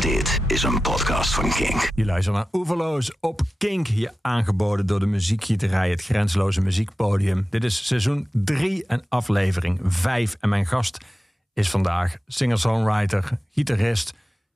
Dit is een podcast van Kink. Je luistert naar Oeverloos op Kink. Je aangeboden door de muziekgieterij, het grensloze muziekpodium. Dit is seizoen 3 en aflevering 5. En mijn gast is vandaag singer-songwriter, gitarist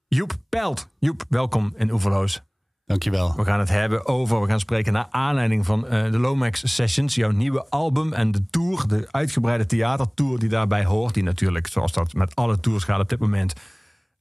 Joep Pelt. Joep, welkom in Oeverloos. Dankjewel. We gaan het hebben over, we gaan spreken naar aanleiding van eh, de Lomax Sessions, jouw nieuwe album en de tour, de uitgebreide theatertour die daarbij hoort. Die natuurlijk, zoals dat met alle tours gaat op dit moment,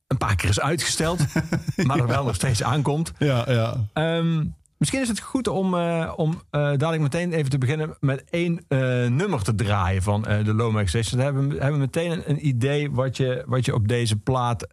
een paar keer is uitgesteld, maar er wel nog steeds aankomt. Ja, ja. Ehm, misschien is het goed om, eh, om eh, dadelijk meteen even te beginnen met één eh, nummer te draaien van de Lomax Sessions. Dan hebben we hebben meteen een, een idee wat je, wat je op deze plaat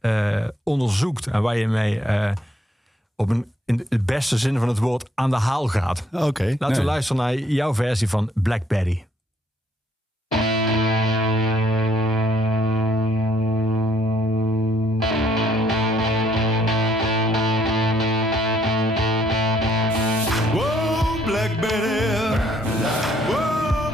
onderzoekt en waar je mee op een, in de beste zin van het woord aan de haal gaat. Oké. Laten Nee. we luisteren naar jouw versie van Black Betty.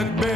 Black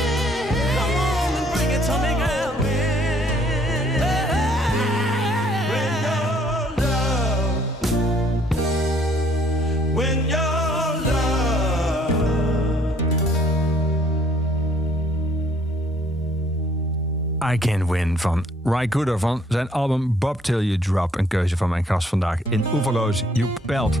I Can Win van Ry Cooder van zijn album Bob Till You Drop. Een keuze van mijn gast vandaag in Oeverloos, Joep Pelt.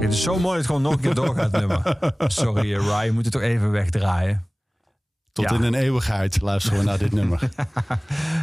Het is zo mooi dat het gewoon nog een keer doorgaat, nummer. Sorry, uh, Ry, je moet het toch even wegdraaien. Tot Ja. in een eeuwigheid luisteren we naar dit nummer.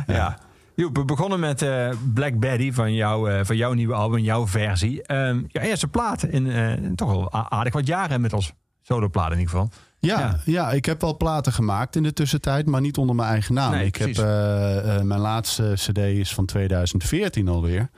Ja. Joep, we begonnen met eh, Black Betty van, jou, eh, van jouw nieuwe album, jouw versie. Jouw eerste plaat in, eh, toch al aardig wat jaren inmiddels. Soloplaat in ieder geval. Ja, Ja. ja. ik heb wel platen gemaakt in de tussentijd, maar niet onder mijn eigen naam. Nee, ik heb, precies. eh, eh, mijn laatste CD is van 2014 alweer.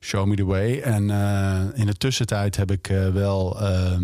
Show Me The Way. En eh, in de tussentijd heb ik wel eh,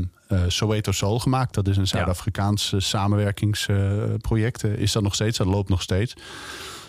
Soweto Soul gemaakt. Dat is een Zuid-Afrikaans eh, samenwerkingsproject. Is dat nog steeds? Dat loopt nog steeds.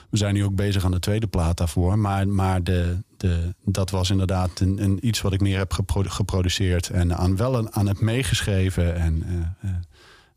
We zijn nu ook bezig aan de tweede plaat daarvoor. Maar, maar de, de, dat was inderdaad een, een iets wat ik meer heb gepro- geproduceerd. En aan, wel een, aan het meegeschreven. En,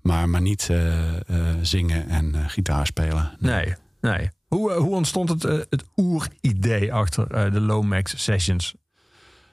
maar, maar niet eh, eh, zingen en eh, gitaar spelen. Nee, nee. Hoe, hoe ontstond het, het oeridee achter eh, de Lomax Sessions?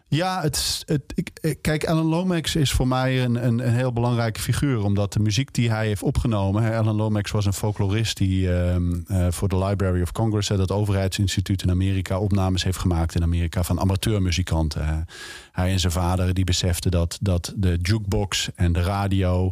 Ja, het, het, ik, kijk, Alan Lomax is voor mij een, een, een heel belangrijke figuur. Omdat de muziek die hij heeft opgenomen... hè, Alan Lomax was een folklorist die ehm, eh, voor de Library of Congress... hè, dat overheidsinstituut in Amerika, opnames heeft gemaakt in Amerika... van amateurmuzikanten. Hij en zijn vader die beseften dat, dat de jukebox en de radio...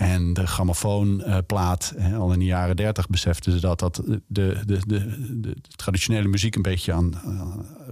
En de grammofoonplaat, hè, al in de jaren dertig beseften ze dat dat de, de, de, de traditionele muziek een beetje aan eh,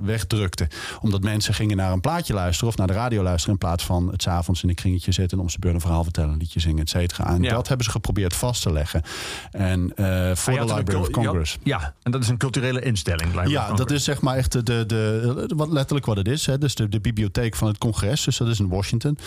wegdrukte. Omdat mensen gingen naar een plaatje luisteren of naar de radio luisteren in plaats van het 's avonds in een kringetje zitten en om zijn beurt een verhaal vertellen, een liedje zingen, et cetera. En Ja. dat hebben ze geprobeerd vast te leggen. En eh, voor Hij de Library of Congress. Ja, ja, en dat is een culturele instelling. blijkbaar. Ja, dat is zeg maar echt de, de, de, wat letterlijk wat het is. Hè. Dus de, de bibliotheek van het congres. Dus dat is in Washington.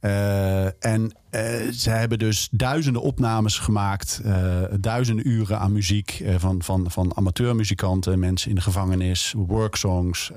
Eh, en eh, ze hebben dus duizenden opnames gemaakt. eh, duizenden uren aan muziek. van, van, van amateurmuzikanten, mensen in de gevangenis, worksongs.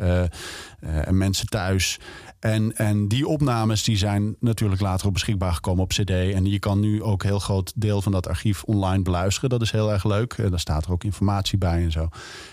en mensen thuis. En, en die opnames die zijn natuurlijk later ook beschikbaar gekomen op CD. En je kan nu ook een heel groot deel van dat archief online beluisteren. Dat is heel erg leuk. Daar staat er ook informatie bij en zo.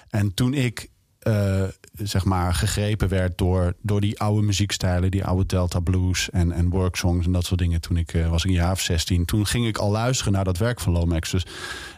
En toen ik eh, zeg maar gegrepen werd door, door die oude muziekstijlen, die oude Delta blues en, en worksongs en dat soort dingen. Toen ik eh, was een jaar of 16. Toen ging ik al luisteren naar dat werk van Lomax. Dus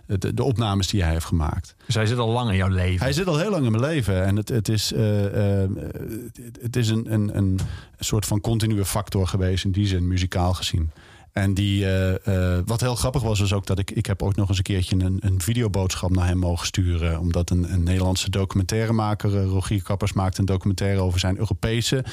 de, de opnames die hij heeft gemaakt. Dus hij zit al lang in jouw leven. Hij zit al heel lang in mijn leven. En het, het is, eh, het- het is een, een, een soort van continue factor geweest in die zin, muzikaal gezien. En die, eh, eh, wat heel grappig was, was ook dat ik, ik heb ook nog eens een keertje een, een videoboodschap naar hem mogen sturen. Omdat een, een Nederlandse documentairemaker, eh, Rogier Kappers, maakte een documentaire over zijn Europese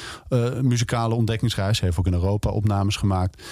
muzikale ontdekkingsreis. Hij heeft ook in Europa opnames gemaakt.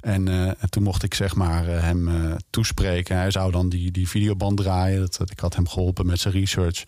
En en toen mocht ik zeg maar hem toespreken. Hij zou dan die, die videoband draaien. Dat, ik had hem geholpen met zijn research.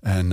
En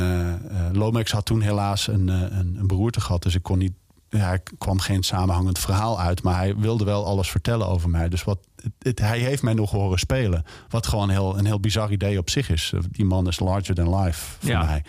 Lomax had toen helaas een, een, een beroerte gehad. Dus ik kon niet. Ja, er kwam geen samenhangend verhaal uit. Maar hij wilde wel alles vertellen over mij. Dus wat, het, het- hij heeft mij nog horen spelen. Wat gewoon heel, een heel bizar idee op zich is. Die man is larger than life voor Ja. mij.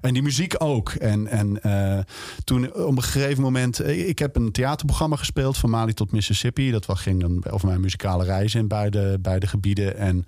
En die muziek ook. En, en eh, toen op een gegeven moment... eh, Ik heb een theaterprogramma gespeeld van Mali tot Mississippi. Dat ging dan over mijn muzikale reizen in beide, beide gebieden. En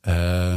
eh,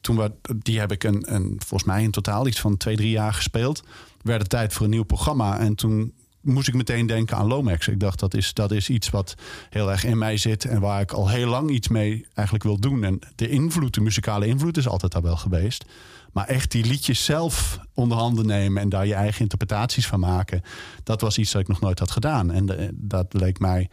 toen we, die heb ik een, een, volgens mij in totaal iets van twee, drie jaar gespeeld. Werd het tijd voor een nieuw programma. En toen moest ik meteen denken aan Lomax. Ik dacht, dat is, dat is iets wat heel erg in mij zit... en waar ik al heel lang iets mee eigenlijk wil doen. En de invloed, de muzikale invloed is altijd daar wel geweest. Maar echt die liedjes zelf onder handen nemen... en daar je eigen interpretaties van maken... dat was iets dat ik nog nooit had gedaan. En eh, dat leek mij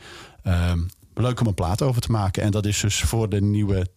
ehm, leuk om een plaat over te maken. En dat is dus voor de nieuwe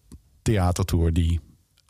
theatertour... die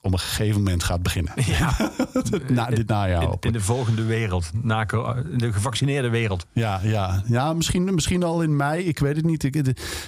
op een gegeven moment gaat beginnen. Ja, Na, dit najaar in, in de volgende wereld. Na, de gevaccineerde wereld. Ja, ja. ja misschien, misschien al in mei. Ik weet het niet. Ik, het,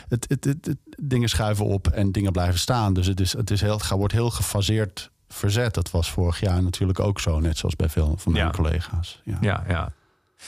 het, het, het- het- dingen schuiven op en dingen blijven staan. Dus het, is, het is heel, het wordt heel gefaseerd verzet. Dat was vorig jaar natuurlijk ook zo. Net zoals bij veel van mijn Ja. collega's. Ja. Ja, ja.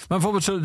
Maar bijvoorbeeld, zo,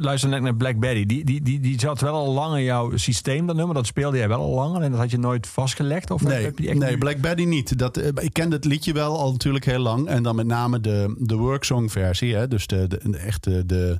luister net naar Black Betty. Die, die, die, die zat wel al lang in jouw systeem, dat nummer. Dat speelde jij wel al lang. En dat had je nooit vastgelegd? Of Nee, heb je die echt nee nu- Black Betty niet. Dat, eh, ik kende het liedje wel al natuurlijk heel lang. En dan met name de, de worksong versie. Hè? Dus de, de, de echte de,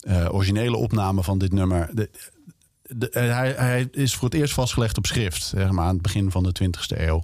eh, originele opname van dit nummer. De, de- eh, hij, hij is voor het eerst vastgelegd op schrift. Zeg maar aan het begin van de 20e eeuw.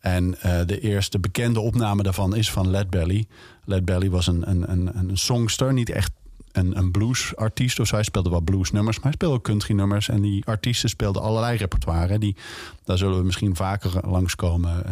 En de eerste bekende opname daarvan is van Led Belly. Led Belly was een, een, een, een songster. Niet echt een, een bluesartiest zo. Hij speelde wel bluesnummers, maar hij speelde ook country nummers. En die artiesten speelden allerlei repertoire. Die, daar zullen we misschien vaker langskomen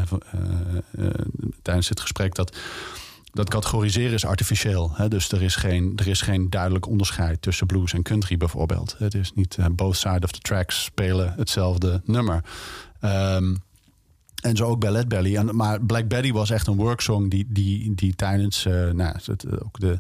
uh, tijdens dit gesprek. Dat, dat categoriseren is artificieel. Hè? Dus er is, geen, er is geen duidelijk onderscheid tussen blues en country bijvoorbeeld. Het is niet both sides of the tracks spelen hetzelfde nummer. Um, en zo ook bij Led Belly. Maar Black Betty was echt een worksong die, die, die tijdens uh, nou, het, ook de,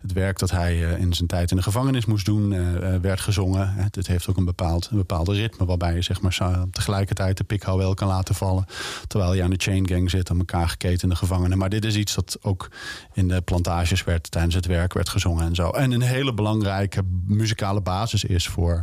het werk dat hij uh, in zijn tijd in de gevangenis moest doen, uh, werd gezongen. Het, heeft ook een bepaald een bepaalde ritme waarbij je zeg maar, tegelijkertijd de pikhouwel kan laten vallen. Terwijl je aan de chain gang zit, aan elkaar geketen in de gevangenen. Maar dit is iets dat ook in de plantages werd, tijdens het werk werd gezongen en zo. En een hele belangrijke muzikale basis is voor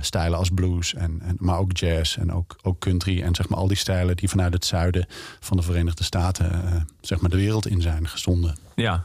stijlen als blues, en, en, maar ook jazz en ook, ook country. En zeg maar al die stijlen die vanuit het zuiden van de Verenigde Staten uh, zeg maar de wereld in zijn gestonden. Ja,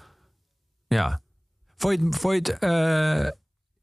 ja. Vond je, vond je het, uh,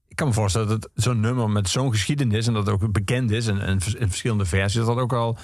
ik kan me voorstellen dat zo'n nummer met zo'n geschiedenis en dat het ook bekend is en, en in verschillende versies, dat dat ook al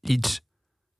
iets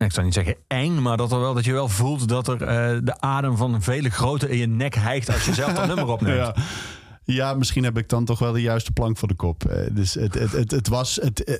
ik zou niet zeggen eng, maar dat er wel dat je wel voelt dat er uh, de adem van vele grote in je nek hijgt als je zelf dat nummer opneemt. Ja. Ja, misschien heb ik dan toch wel de juiste plank voor de kop. Uh, dus het, het, het, het was. Het, uh,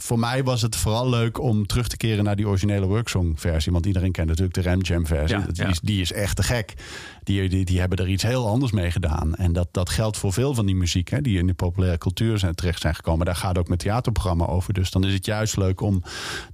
voor mij was het vooral leuk om terug te keren naar die originele worksong-versie. Want iedereen kent natuurlijk de Ram Jam-versie. Ja, die, ja. die is echt te gek. Die, die, die hebben er iets heel anders mee gedaan. En dat, dat geldt voor veel van die muziek hè, die in de populaire cultuur zijn, terecht zijn gekomen. Daar gaat ook mijn theaterprogramma over. Dus dan is het juist leuk om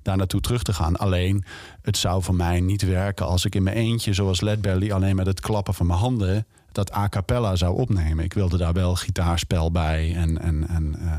daar naartoe terug te gaan. Alleen, het zou voor mij niet werken als ik in mijn eentje, zoals Led Belly, alleen met het klappen van mijn handen dat a cappella zou opnemen. Ik wilde daar wel gitaarspel bij en, en, en uh,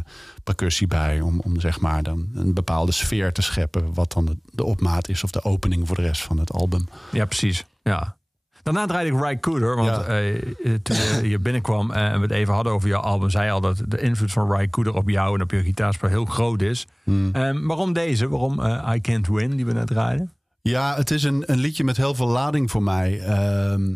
percussie bij... Om, om zeg maar dan een bepaalde sfeer te scheppen... wat dan de, de opmaat is of de opening voor de rest van het album. Ja, precies. Ja. Daarna draaide ik Ry Cooder, want Ja. eh, toen je hier binnenkwam eh, en we het even hadden over jouw album, zei je al dat de invloed van Ry Cooder op jou en op je gitaarspel heel groot is. Hmm. Ehm, waarom deze? Waarom eh, I Can't Win, die we net draaiden? Ja, het is een, een liedje met heel veel lading voor mij. Ehm,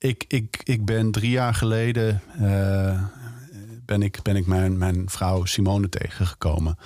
ik, ik, ik ben drie jaar geleden... eh, ben ik, ben ik mijn, mijn vrouw Simone tegengekomen.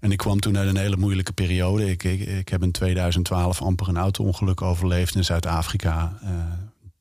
En ik kwam toen uit een hele moeilijke periode. Ik, ik, ik heb in 2012 amper een auto-ongeluk overleefd in Zuid-Afrika. Eh,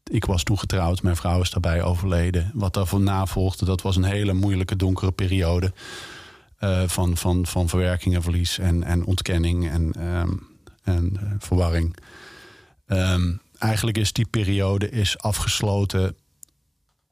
ik was toen getrouwd, mijn vrouw is daarbij overleden. Wat daarvoor navolgde, dat was een hele moeilijke, donkere periode. eh, van, van, van verwerking en verlies en, en ontkenning en, ehm, en verwarring. Ehm, eigenlijk is die periode is afgesloten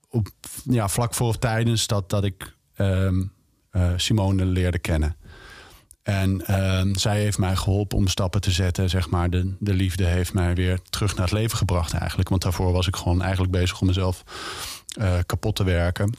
op, ja, vlak voor of tijdens dat, dat ik ehm, eh, Simone leerde kennen. En ehm, zij heeft mij geholpen om stappen te zetten. Zeg maar. de, de liefde heeft mij weer terug naar het leven gebracht eigenlijk. Want daarvoor was ik gewoon eigenlijk bezig om mezelf eh, kapot te werken.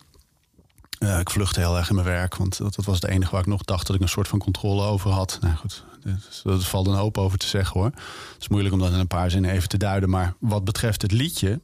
Eh, ik vluchtte heel erg in mijn werk. Want dat, dat was het enige waar ik nog dacht dat ik een soort van controle over had. Nou goed, dus, dat valt een hoop over te zeggen hoor. Het is moeilijk om dat in een paar zinnen even te duiden. Maar wat betreft het liedje...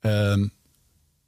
ehm,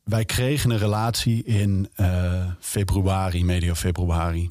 wij kregen een relatie in eh, februari, medio februari.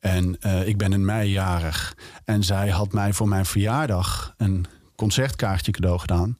En eh, ik ben in mei jarig. En zij had mij voor mijn verjaardag een concertkaartje cadeau gedaan.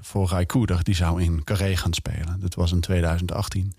voor Rai Koeder. Die zou in Carré gaan spelen. Dat was in 2018.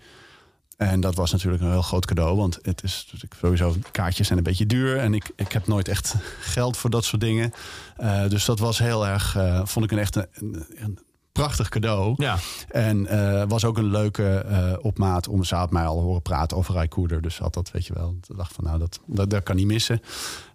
En dat was natuurlijk een heel groot cadeau. Want het is sowieso, kaartjes zijn een beetje duur. En ik, ik heb nooit echt geld voor dat soort dingen. Eh, dus dat was heel erg, eh, vond ik een echt een, een, prachtig cadeau. Ja, En eh, was ook een leuke opmaat om. Ze had mij al horen praten over Rai Koeder. Dus had dat, weet je wel. Dacht van, nou, dat, dat, dat kan niet missen.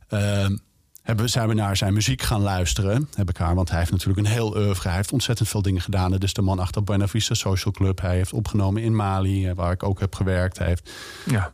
Ehm, hebben, zijn we naar zijn muziek gaan luisteren. Heb ik haar, want hij heeft natuurlijk een heel oeuvre. Hij heeft ontzettend veel dingen gedaan. Het is de man achter Buena Vista Social Club. Hij heeft opgenomen in Mali, eh, waar ik ook heb gewerkt. Hij heeft ja.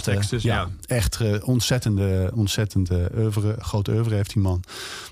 teksten, ja, ja. echt eh, ontzettende, ontzettende oeuvre, grote oeuvre heeft die man.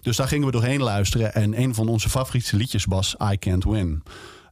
Dus daar gingen we doorheen luisteren. En een van onze favoriete liedjes was I Can't Win.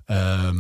Ehm,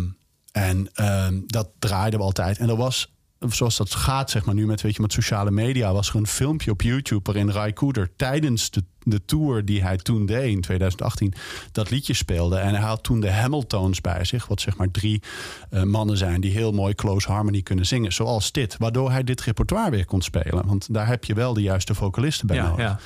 en ehm, dat draaiden we altijd. En er was, zoals dat gaat, zeg maar nu met, weet je, met sociale media, was er een filmpje op YouTube waarin Rai Koeder tijdens de, de tour die hij toen deed in 2018 dat liedje speelde. En hij had toen de Hamiltones bij zich, wat zeg maar drie eh, mannen zijn die heel mooi close harmony kunnen zingen, zoals dit. Waardoor hij dit repertoire weer kon spelen. Want daar heb je wel de juiste vocalisten bij ja, nodig. ja.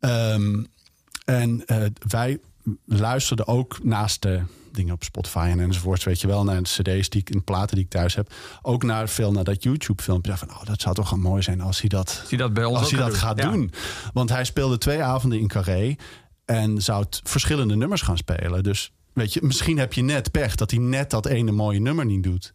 Ehm, en eh, wij luisterden ook naast de dingen op Spotify en enzovoorts, weet je wel, naar de cd's die ik en platen die ik thuis heb, ook naar veel naar dat YouTube filmpje. Van, oh, dat zou toch wel mooi zijn als hij dat, Zie dat bij ons als hij dat gaat Ja. doen. Want hij speelde twee avonden in Carré en zou verschillende nummers gaan spelen. Dus weet je, misschien heb je net pech dat hij net dat ene mooie nummer niet doet.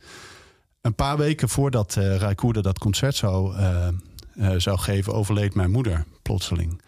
Een paar weken voordat uh, Rijkoerder dat concert zou, uh, uh, zou geven, overleed mijn moeder plotseling.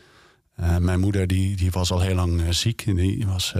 Mijn moeder die, die was al heel lang ziek. Die was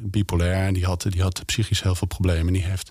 bipolair en die had, die had psychisch heel veel problemen. Die heeft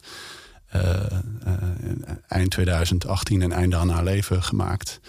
eind 2018 een einde aan haar leven gemaakt.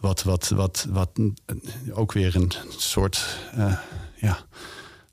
wat, wat, wat, wat ook weer een soort ja,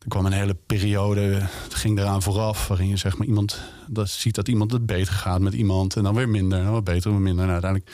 er kwam een hele periode, het ging eraan vooraf, waarin je zeg maar iemand dat ziet dat iemand het beter gaat met iemand en dan weer minder, wat beter, weer minder. En uiteindelijk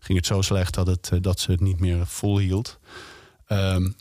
ging het zo slecht dat, het, eh, dat ze het niet meer volhield. Um,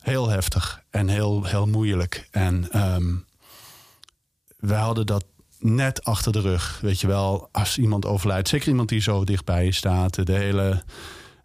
heel heftig en heel, heel moeilijk. En um, we hadden dat net achter de rug. Weet je wel, als iemand overlijdt, zeker iemand die zo dichtbij je staat, de hele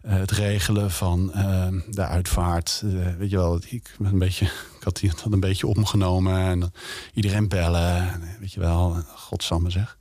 eh, het regelen van ehm, de uitvaart. Uh, weet je wel, ik, een beetje, had het een beetje opgenomen. En iedereen bellen. Weet je wel, godsamme zeg.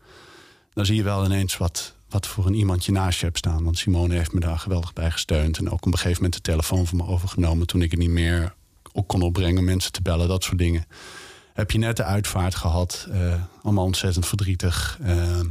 Dan zie je wel ineens wat, wat voor een iemand je naast je hebt staan. Want Simone heeft me daar geweldig bij gesteund. En ook op een gegeven moment de telefoon van me overgenomen... toen ik het niet meer op kon opbrengen, mensen te bellen, dat soort dingen. Heb je net de uitvaart gehad. Uh, allemaal ontzettend verdrietig. Ehm,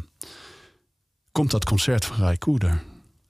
komt dat concert van Rai Koeder.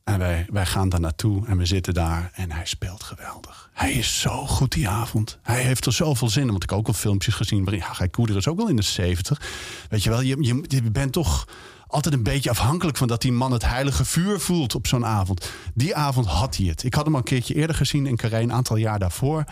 En wij, wij gaan daar naartoe en we zitten daar en hij speelt geweldig. Hij is zo goed die avond. Hij heeft er zoveel zin in. Want ik heb ook al filmpjes gezien waarin ja, Koeder is ook wel in de 70. Weet je wel, je, je bent toch altijd een beetje afhankelijk van dat die man het heilige vuur voelt op zo'n avond. Die avond had hij het. Ik had hem al een keertje eerder gezien in Carré, een aantal jaar daarvoor.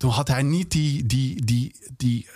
Toen had hij niet die, die, die, die,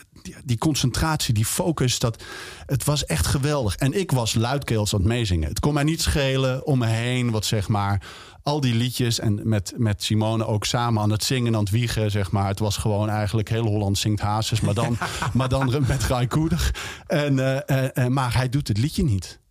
die, concentratie, die focus. Dat, het was echt geweldig. En ik was luidkeels aan het meezingen. Het kon mij niet schelen om me heen, wat zeg maar. Al die liedjes en met, met Simone ook samen aan het zingen, aan het wiegen, zeg maar. Het was gewoon eigenlijk heel Holland zingt hazes, maar dan, maar dan met rijkoedig. En, uh, uh, maar hij doet het liedje niet.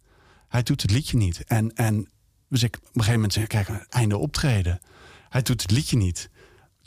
Hij doet het liedje niet. En, en dus ik op een gegeven moment zeg kijk, einde optreden. Hij doet het liedje niet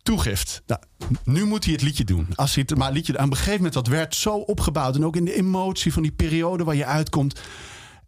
toegift. Nou, nu moet hij het liedje doen. Als hij het maar liedje aan een gegeven moment dat werd zo opgebouwd en ook in de emotie van die periode waar je uitkomt.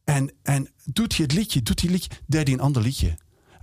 En, en doet hij het liedje, doet hij liedje, deed hij een ander liedje.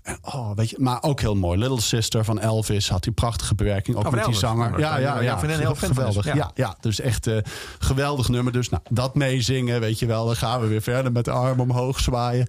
En, oh, weet je, maar ook heel mooi. Little Sister van Elvis had die prachtige bewerking. Ook oh, met die zanger. Ja, ja, ja. ja, vind heel geweldig. Ja. ja, dus echt uh, geweldig nummer. Dus nou, dat meezingen, weet je wel. Dan gaan we weer verder met de arm omhoog zwaaien.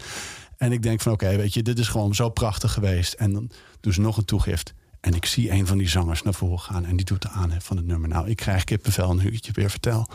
En ik denk van oké, weet je, dit is gewoon zo prachtig geweest. En dan ze nog een toegift. En ik zie een van die zangers naar voren gaan en die doet de aanhef van het nummer. Nou, ik krijg kippenvel ik je weer vertel.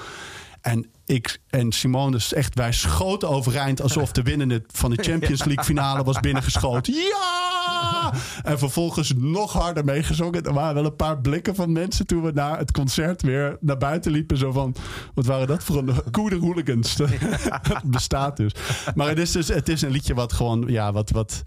En, ik, en Simone, dus echt, wij schoten overeind alsof de winnende van de Champions League finale was binnengeschoten. Ja! En vervolgens nog harder meegezongen. Er waren wel een paar blikken van mensen toen we naar het concert weer naar buiten liepen. Zo van, wat waren dat voor een koede hooligans? Dat bestaat dus. Maar het is dus, het is een liedje wat gewoon, ja, wat, wat,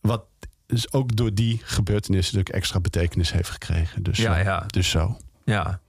wat dus ook door die gebeurtenissen natuurlijk extra betekenis heeft gekregen. Dus, ja, ja. dus zo. Ja.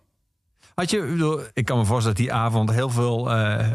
Had je, ik kan me voorstellen dat die avond heel veel uh,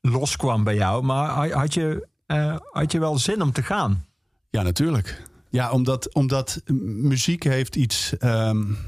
loskwam bij jou. Maar had je, uh, had je wel zin om te gaan? Ja, natuurlijk. Ja, omdat, omdat muziek heeft iets. Um,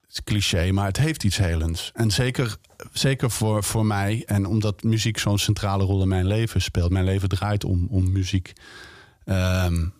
het is cliché, maar het heeft iets helends. En zeker, zeker voor, voor mij. En omdat muziek zo'n centrale rol in mijn leven speelt. Mijn leven draait om, om muziek. Um,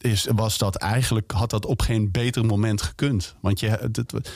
is, was dat eigenlijk, had dat op geen beter moment gekund. Want je, het, het,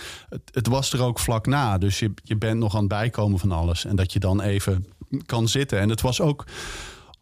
het, was er ook vlak na. Dus je, je bent nog aan het bijkomen van alles. En dat je dan even kan zitten. En het was ook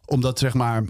omdat, zeg maar,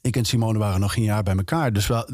ik en Simone waren nog een jaar bij elkaar. Dus wel,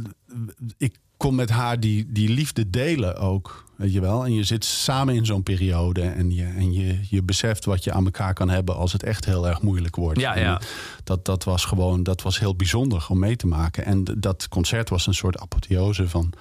ik kon met haar die, die liefde delen ook. Weet je wel? En je zit samen in zo'n periode en, je, en je, je beseft wat je aan elkaar kan hebben als het echt heel erg moeilijk wordt. Ja, ja. Dat, dat was gewoon, dat was heel bijzonder om mee te maken. En dat concert was een soort apotheose van,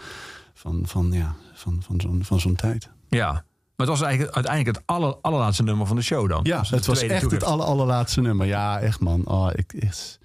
van, van, ja, van, van zo'n van zo'n tijd. Ja, maar het was eigenlijk uiteindelijk het aller, allerlaatste nummer van de show dan. Ja, het was echt het aller, allerlaatste nummer. Ja, echt man. Oh, ik, echt,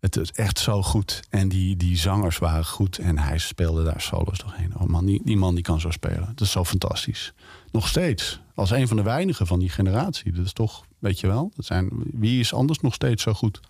het is echt zo goed. En die, die zangers waren goed. En hij speelde daar solos doorheen. Oh man, die, die man die kan zo spelen. Dat is zo fantastisch. Nog steeds. Als een van de weinigen van die generatie. Dat is toch, weet je wel. Dat zijn, wie is anders nog steeds zo goed?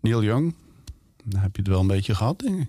Neil Young. Dan heb je het wel een beetje gehad, denk ik.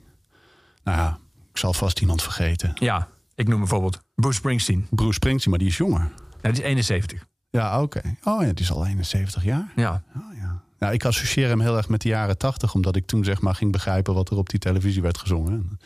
Nou ja, ik zal vast iemand vergeten. Ja, ik noem bijvoorbeeld Bruce Springsteen. Bruce Springsteen, maar die is jonger. Ja, die is 71. Ja, oké. Oh ja, die is al 71 jaar. Ja. Oh, ja. Nou, ik associeer hem heel erg met de jaren tachtig, omdat ik toen zeg maar ging begrijpen wat er op die televisie werd gezongen.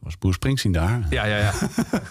was Bruce Springsteen daar. Ja, ja, ja.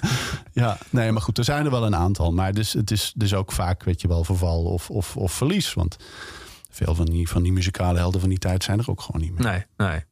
Ja, nee, maar goed, er zijn er wel een aantal. Maar dus, het is dus ook vaak, weet je wel, verval of, of, of verlies. Want veel van die, van die muzikale helden van die tijd zijn er ook gewoon niet meer. Nee, nee.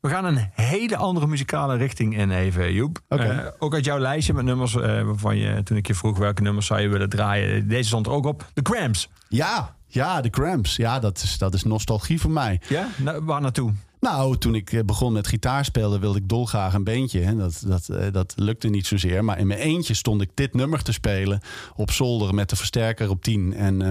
We gaan een hele andere muzikale richting in even, Joep. Oké. Eh, ook uit jouw lijstje met nummers eh, waarvan je, toen ik je vroeg welke nummers zou je willen draaien, deze stond er ook op. The Cramps. Ja, ja, de Cramps. Ja, dat is, dat is nostalgie voor mij. Ja? Nou, waar naartoe? Nou, toen ik eh, begon met gitaar spelen, wilde ik dolgraag een beentje. Dat, dat, eh, dat lukte niet zozeer. Maar in mijn eentje stond ik dit nummer te spelen op zolder met de versterker op 10 en eh,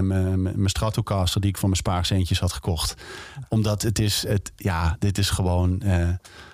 mijn mijn Stratocaster die ik van mijn spaarcentjes had gekocht. Omdat het is, het, ja, dit is gewoon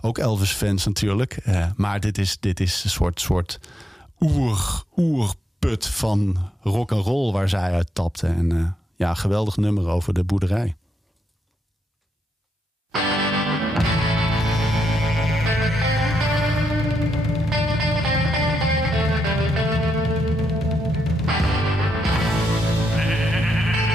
ook Elvis-fans natuurlijk. maar dit is, dit is een soort, soort oer, oerput van rock and roll waar zij uit tapte. En ja, geweldig nummer over de boerderij.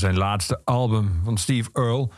Van zijn laatste album van Steve Earle.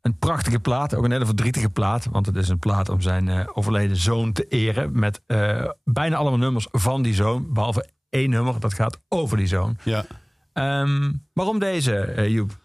Een prachtige plaat, ook een hele verdrietige plaat. Want het is een plaat om zijn eh, overleden zoon te eren. Met eh, bijna allemaal nummers van die zoon. Behalve één nummer, dat gaat over die zoon. Ja. Ehm, waarom deze, eh, Joep?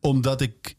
Omdat ik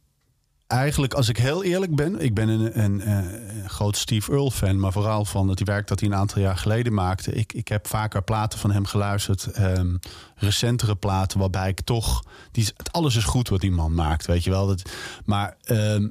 eigenlijk, als ik heel eerlijk ben, ik ben een, een, groot Steve Earle fan, maar vooral van het werk dat hij een aantal jaar geleden maakte. Ik, ik heb vaker platen van hem geluisterd, ehm, recentere platen, waarbij ik toch, die, alles is goed wat die man maakt, weet je wel. Dat, maar ehm,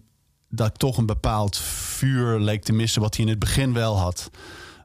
dat ik toch een bepaald vuur leek te missen, wat hij in het begin wel had.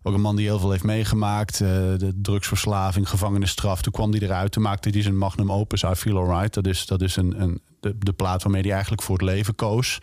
Ook een man die heel veel heeft meegemaakt. eh, de drugsverslaving, gevangenisstraf. Toen kwam hij eruit. Toen maakte hij zijn magnum opus I Feel Alright. Dat is, dat is een, een, de, de plaat waarmee hij eigenlijk voor het leven koos.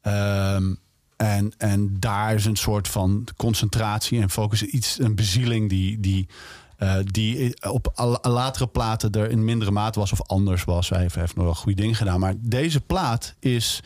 Ehm, en, en daar is een soort van concentratie en focus. Iets, een bezieling die... die eh, die op latere platen er in mindere mate was of anders was. Hij heeft nog wel goede dingen gedaan. Maar deze plaat is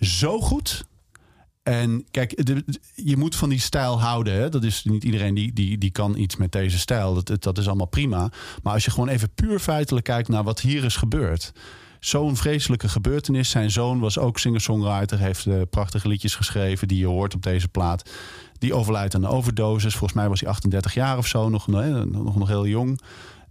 zo goed. En kijk, je moet van die stijl houden. Hè? Dat is niet iedereen die, die, die kan iets met deze stijl. Dat, dat, is allemaal prima. Maar als je gewoon even puur feitelijk kijkt naar wat hier is gebeurd. Zo'n vreselijke gebeurtenis. Zijn zoon was ook singer-songwriter. Heeft eh, prachtige liedjes geschreven die je hoort op deze plaat. Die overlijdt aan een overdosis. Volgens mij was hij 38 jaar of zo. Nog, eh, nog, nog heel jong.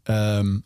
Ehm,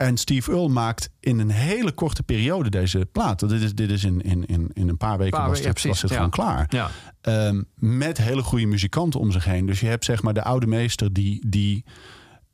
en Steve Earle maakt in een hele korte periode deze plaat. Dit is, dit is in, in, in, in een paar weken Paar was, ja, was het gewoon klaar. Ja. Ehm, met hele goede muzikanten om zich heen. Dus je hebt zeg maar de oude meester die, die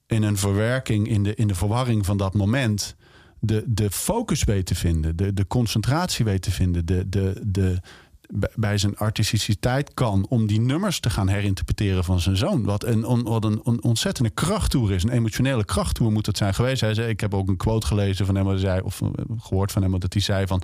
in een verwerking, in de, in de verwarring van dat moment, de, de focus weet te vinden, de, de concentratie weet te vinden, de, de, de, bij- zijn artisticiteit kan om die nummers te gaan herinterpreteren van zijn zoon. Wat een, on- wat een, on- ontzettende krachttoer is. Een emotionele krachttoer moet het zijn geweest. Hij zei, ik heb ook een quote gelezen van hem, zei, of eh, gehoord van hem, dat hij zei van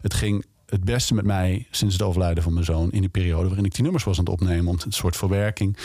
het ging het beste met mij sinds het overlijden van mijn zoon in die periode waarin ik die nummers was aan het opnemen, om een soort verwerking.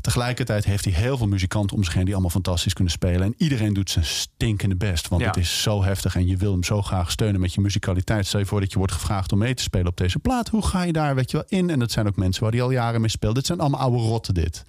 Tegelijkertijd heeft hij heel veel muzikanten om zich heen die allemaal fantastisch kunnen spelen. En iedereen doet zijn stinkende best, want Ja. het is zo heftig en je wil hem zo graag steunen met je muzikaliteit. Stel je voor dat je wordt gevraagd om mee te spelen op deze plaat. Hoe ga je daar, weet je wel, in? En dat zijn ook mensen waar hij al jaren mee speelt. Dit zijn allemaal oude rotten dit.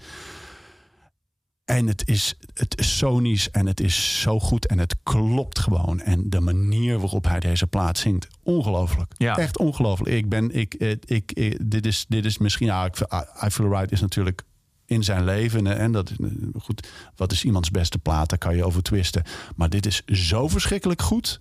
En het is, het is sonisch en het is zo goed en het klopt gewoon. En de manier waarop hij deze plaat zingt, ongelooflijk. Ja. Echt ongelooflijk. Ik ben, ik, eh, ik, ik, dit, is, dit is misschien, ik, I Feel Right is natuurlijk in zijn leven. En dat is goed. Wat is iemands beste plaat? Daar kan je over twisten. Maar dit is zo verschrikkelijk goed.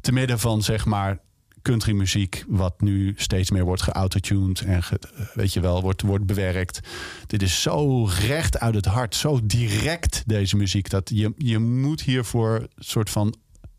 Te midden van zeg maar countrymuziek, wat nu steeds meer wordt geautotuned en ge- weet je wel, wordt, wordt bewerkt. Dit is zo recht uit het hart, zo direct deze muziek. Dat je, je moet hiervoor soort van.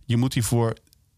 Je moet hiervoor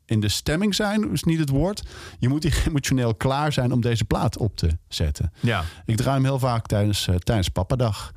in de stemming zijn, is niet het woord. Je moet hier emotioneel klaar zijn om deze plaat op te zetten. Ja. Ik draai hem heel vaak tijdens, eh, tijdens Pappadag.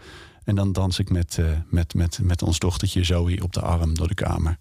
En dan dans ik met, eh, met, met, met ons dochtertje Zoe op de arm door de kamer.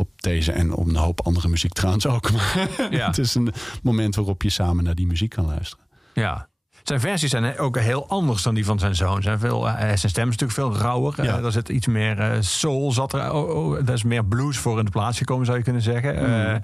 Op deze en op een hoop andere muziek trouwens ook. Maar Ja. het is een moment waarop je samen naar die muziek kan luisteren. Ja. Zijn versies zijn ook heel anders dan die van zijn zoon. Zijn veel, eh, zijn stem is natuurlijk veel rauwer. Ja. Eh, er zit iets meer eh, soul. Zat er, oh, oh, er is meer blues voor in de plaats gekomen, zou je kunnen zeggen. Hmm.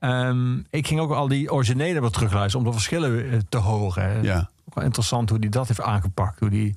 Eh, ehm, ik ging ook al die originele wat terugluisteren om de verschillen eh, te horen. Ja. Ook wel interessant hoe hij dat heeft aangepakt. Hoe die,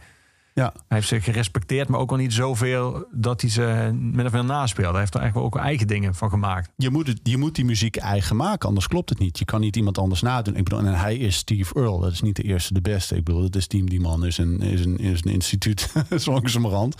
Ja. hij heeft zich gerespecteerd, maar ook al niet zoveel dat hij ze min of meer naspeelde. Hij heeft er eigenlijk ook eigen dingen van gemaakt. Je moet, het, je moet die muziek eigen maken, anders klopt het niet. Je kan niet iemand anders nadoen. Ik bedoel, en hij is Steve Earle. Dat is niet de eerste, de beste. Ik bedoel, dat is die, die man is een, is een, is een instituut, zo langzamerhand.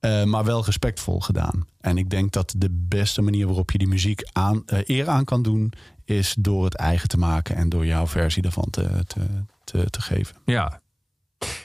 Eh, maar wel respectvol gedaan. En ik denk dat de beste manier waarop je die muziek aan, eh, eer aan kan doen... is door het eigen te maken en door jouw versie daarvan te, te, te, te geven. Ja.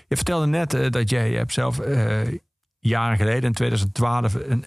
Je vertelde net eh, dat jij hebt zelf eh, jaren geleden, in 2012, een,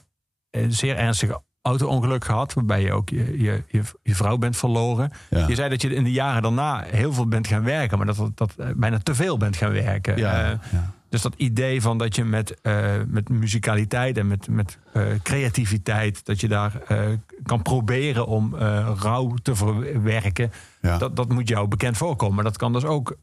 een zeer ernstig auto-ongeluk gehad. Waarbij je ook je, je, je, je vrouw bent verloren. Ja. Je zei dat je in de jaren daarna heel veel bent gaan werken. Maar dat dat eh, bijna te veel bent gaan werken. Ja, ja. Dus dat idee van dat je met, eh, met muzikaliteit en met, met eh, creativiteit... dat je daar eh, kan proberen om rouw te verwerken... Ja. Dat, dat moet jou bekend voorkomen. Maar dat kan dus ook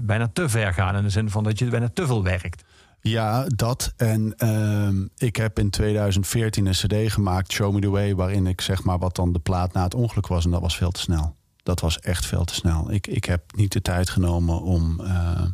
bijna te ver gaan. In de zin van dat je bijna te veel werkt. Ja, dat. En ehm, ik heb in 2014 een cd gemaakt, Show Me The Way... waarin ik zeg maar wat dan de plaat na het ongeluk was. En dat was veel te snel. Dat was echt veel te snel. Ik, ik heb niet de tijd genomen om... ehm,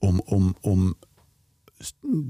om, om, om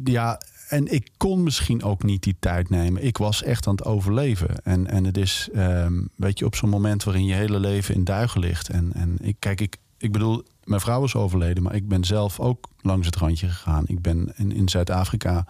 ja, en ik kon misschien ook niet die tijd nemen. Ik was echt aan het overleven. En, en het is, ehm, weet je, op zo'n moment waarin je hele leven in duigen ligt. En, en ik, kijk, ik, ik bedoel, mijn vrouw is overleden, maar ik ben zelf ook langs het randje gegaan. Ik ben in, in Zuid-Afrika.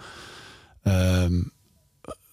ehm,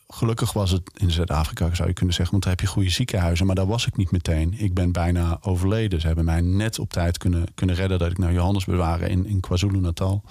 gelukkig was het in Zuid-Afrika, zou je kunnen zeggen, want daar heb je goede ziekenhuizen. Maar daar was ik niet meteen. Ik ben bijna overleden. Ze hebben mij net op tijd kunnen, kunnen redden dat ik naar Johannesburg waren in, in KwaZulu-Natal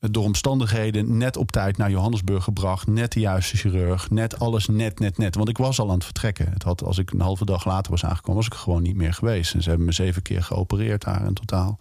door omstandigheden net op tijd naar Johannesburg gebracht. Net de juiste chirurg. Net alles net, net, net. Want ik was al aan het vertrekken. Het had, als ik een halve dag later was aangekomen, was ik gewoon niet meer geweest. En ze hebben me zeven keer geopereerd daar in totaal.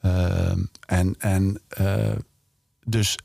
Ehm, en en eh, dus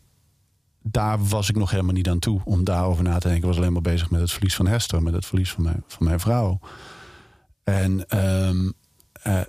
daar was ik nog helemaal niet aan toe om daarover na te denken. Ik was alleen maar bezig met het verlies van Hester, met het verlies van mijn, van mijn vrouw. En ehm, eh,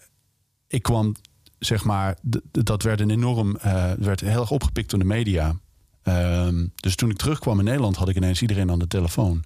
ik kwam zeg maar, dat werd een enorm, eh, werd heel erg opgepikt door de media. Ehm, dus toen ik terugkwam in Nederland, had ik ineens iedereen aan de telefoon.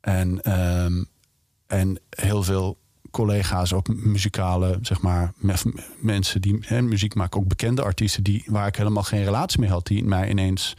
En, ehm, en heel veel collega's, ook muzikale, zeg maar, me- mensen die hè, muziek maken, ook bekende artiesten, die, waar ik helemaal geen relatie mee had, die mij ineens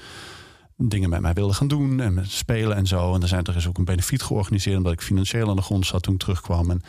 dingen met mij wilden gaan doen en spelen en zo. En er, zijn, er is ook een benefiet georganiseerd, omdat ik financieel aan de grond zat toen ik terugkwam. En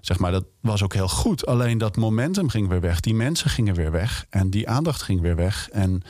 zeg maar, dat was ook heel goed. Alleen dat momentum ging weer weg. Die mensen gingen weer weg. En die aandacht ging weer weg. En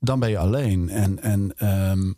dan ben je alleen. En, en ehm,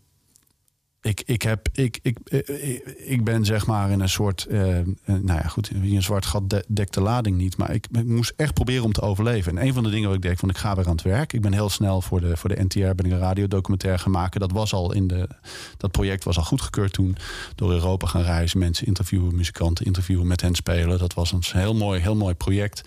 ik, ik, heb, ik, ik, ik, ik ben zeg maar in een soort... eh, eh, nou ja, goed, wie een zwart gat de- dekt de lading niet. Maar ik, ik moest echt proberen om te overleven. En een van de dingen wat ik deed, van ik ga weer aan het werk. Ik ben heel snel voor de, voor de NTR ben ik een radiodocumentaire gaan maken. Dat was al in de... Dat project was al goedgekeurd toen. Door Europa gaan reizen, mensen interviewen, muzikanten interviewen, met hen spelen. Dat was een heel mooi, heel mooi project.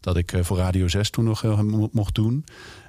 Dat ik eh, voor Radio 6 toen nog eh, mo- mocht doen.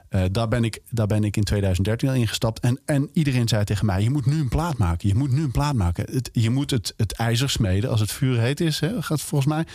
Eh, daar, ben ik, daar ben ik in 2013 al ingestapt. En, en iedereen zei tegen mij: Je moet nu een plaat maken. Je moet nu een plaat maken. Je moet het, het ijzer smeden als het vuur heet is. Hè, gaat volgens mij.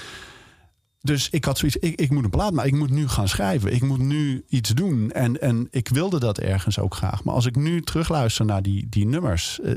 Dus ik had zoiets: ik, ik moet een plaat maken. Ik moet nu gaan schrijven. Ik moet nu iets doen. En, en ik wilde dat ergens ook graag. Maar als ik nu terugluister naar die, die nummers. eh,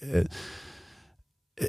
eh,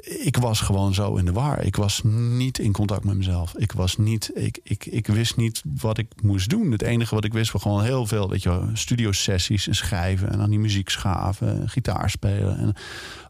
ik was gewoon zo in de war. Ik was niet in contact met mezelf. Ik was niet, ik, ik, ik wist niet wat ik moest doen. Het enige wat ik wist was gewoon heel veel, weet je, studiosessies en schrijven en dan die muziek schaven, en gitaar spelen. En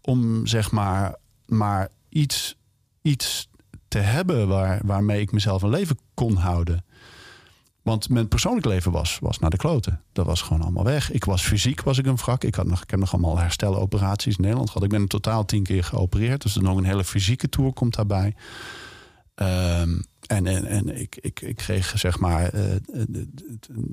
om zeg maar, maar iets, iets te hebben waar, waarmee ik mezelf een leven kon houden. Want mijn persoonlijk leven was, was naar de kloten. Dat was gewoon allemaal weg. Ik was fysiek, was ik een wrak. Ik, had nog, ik heb nog allemaal hersteloperaties in Nederland gehad. Ik ben in totaal tien keer geopereerd. Dus er nog een hele fysieke tour komt daarbij. Ehm, en en, en ik, ik, ik kreeg zeg maar... eh, eh,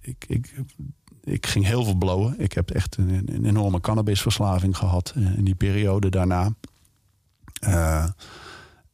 ik, ik, ik ging heel veel blowen. Ik heb echt een, enorme cannabisverslaving gehad eh, in die periode daarna. Eh,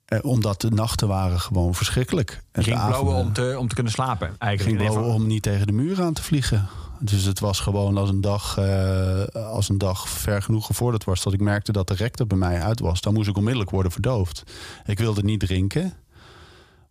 eh, omdat de nachten waren gewoon verschrikkelijk. Ging blauwen avonden- om te, om te kunnen slapen. Eigenlijk. ging ieder om niet tegen de muur aan te vliegen. Dus het was gewoon als een dag, eh, als een dag ver genoeg gevorderd was... dat ik merkte dat de rector bij mij uit was. Dan moest ik onmiddellijk worden verdoofd. Ik wilde niet drinken.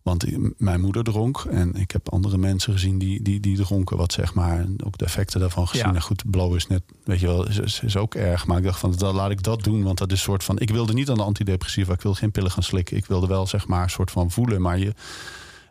Want mijn moeder dronk. En ik heb andere mensen gezien die, die, die dronken. Wat zeg maar, en ook de effecten daarvan gezien. Ja. En goed, blow is net, weet je wel, is, is, is ook erg. Maar ik dacht van, dan laat ik dat doen. Want dat is een soort van, ik wilde niet aan de antidepressiva. Ik wilde geen pillen gaan slikken. Ik wilde wel zeg maar een soort van voelen. Maar je,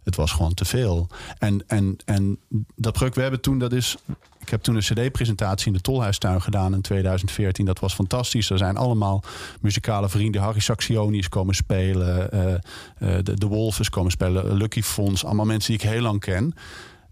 het was gewoon te veel. En, en, en dat project, we hebben toen, dat is. Ik heb toen een CD-presentatie in de Tolhuistuin gedaan in 2014. Dat was fantastisch. Er zijn allemaal muzikale vrienden. Harry Saxioni is komen spelen. eh, eh, de, de Wolf is komen spelen. Lucky Fons. Allemaal mensen die ik heel lang ken.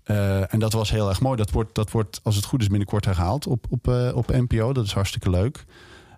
Eh, en dat was heel erg mooi. Dat wordt, dat wordt, als het goed is, binnenkort herhaald op, op, op NPO. Dat is hartstikke leuk.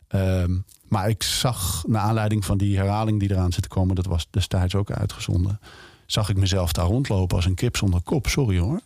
Ehm, maar ik zag, naar aanleiding van die herhaling die eraan zit te komen, dat was destijds ook uitgezonden, zag ik mezelf daar rondlopen als een kip zonder kop. Sorry hoor.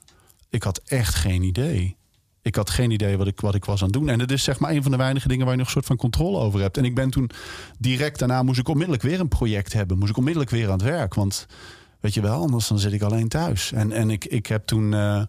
Ik had echt geen idee. Ik had geen idee wat ik, wat ik was aan het doen. En dat is zeg maar een van de weinige dingen waar je nog een soort van controle over hebt. En ik ben toen direct daarna moest ik onmiddellijk weer een project hebben. Moest ik onmiddellijk weer aan het werk. Want weet je wel, anders dan zit ik alleen thuis. En, en ik, ik heb toen. eh,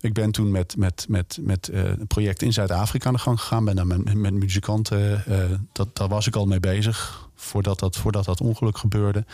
ik ben toen met, met, met, met eh, een project in Zuid-Afrika aan de gang gegaan. Ben met, met muzikanten. eh, dat, daar was ik al mee bezig. Voordat dat, voordat dat ongeluk gebeurde.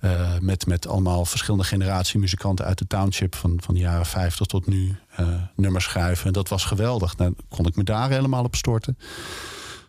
Eh, met, met allemaal verschillende generatie muzikanten uit de township van, van de jaren 50 tot nu eh, nummers schrijven. En dat was geweldig. Dan kon ik me daar helemaal op storten.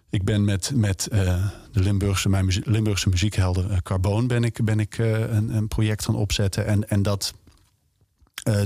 Ik ben met, met eh, de Limburgse, mijn Limburgse muziekhelden Carboon ben ik, ben ik een, een project gaan opzetten. En, en dat,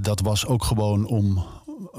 dat was ook gewoon om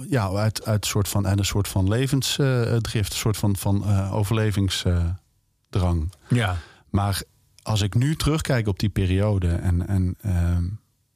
ja, uit, uit, soort van, uit een soort van levensdrift, een soort van, van overlevingsdrang. Ja. Maar als ik nu terugkijk op die periode en, en ehm,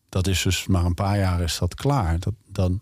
dat is dus maar een paar jaar is dat klaar. Dat, dan,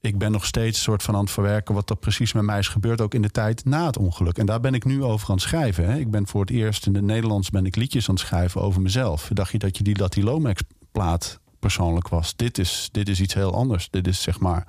ik ben nog steeds soort van aan het verwerken wat er precies met mij is gebeurd, ook in de tijd na het ongeluk. En daar ben ik nu over aan het schrijven. Hè. Ik ben voor het eerst in het Nederlands ben ik liedjes aan het schrijven over mezelf. Dacht je dat je die Lati Lomax plaat persoonlijk was? Dit is, dit is iets heel anders. Dit is zeg maar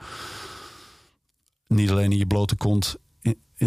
niet alleen in je blote kont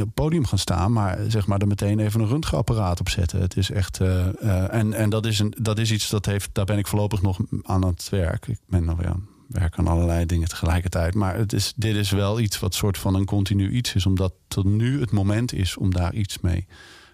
het podium gaan staan, maar zeg maar er meteen even een röntgenapparaat op zetten. Het is echt. eh, eh, en en dat, is een, dat is iets dat heeft. Daar ben ik voorlopig nog aan het werk. Ik ben nog het werk aan allerlei dingen tegelijkertijd. Maar het is, dit is wel iets wat soort van een continu iets is, omdat tot nu het moment is om daar iets mee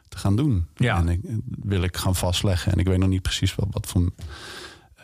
te gaan doen. Ja. En ik, wil ik gaan vastleggen. En ik weet nog niet precies wat, wat voor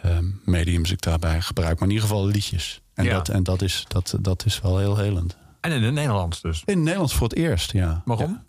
eh, mediums ik daarbij gebruik. Maar in ieder geval liedjes. En, Ja. dat, en dat, is, dat, dat is wel heel helend. En in het Nederlands dus. In het Nederlands voor het eerst, ja. Waarom? Ja.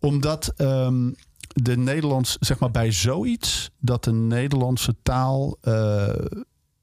Omdat ehm, de Nederlands, zeg maar bij zoiets, dat de Nederlandse taal, eh,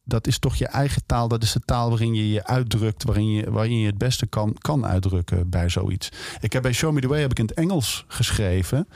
dat is toch je eigen taal. Dat is de taal waarin je je uitdrukt, waarin je, waarin je het beste kan, kan uitdrukken bij zoiets. Ik heb bij Show Me The Way heb ik in het Engels geschreven.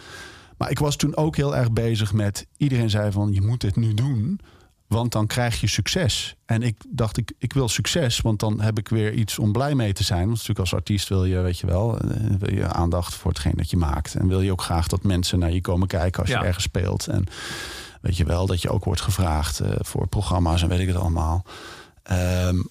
Maar ik was toen ook heel erg bezig met, iedereen zei van, je moet dit nu doen. Want dan krijg je succes. En ik dacht, ik, ik wil succes, want dan heb ik weer iets om blij mee te zijn. Want natuurlijk als artiest wil je, weet je wel, eh, wil je aandacht voor hetgeen dat je maakt. En wil je ook graag dat mensen naar je komen kijken als Ja. je ergens speelt. En weet je wel, dat je ook wordt gevraagd eh, voor programma's en weet ik het allemaal. Ehm,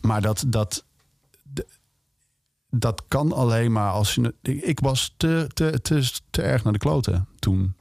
maar dat, dat, dat kan alleen maar als je. Ik was te, te, te, te erg naar de kloten toen.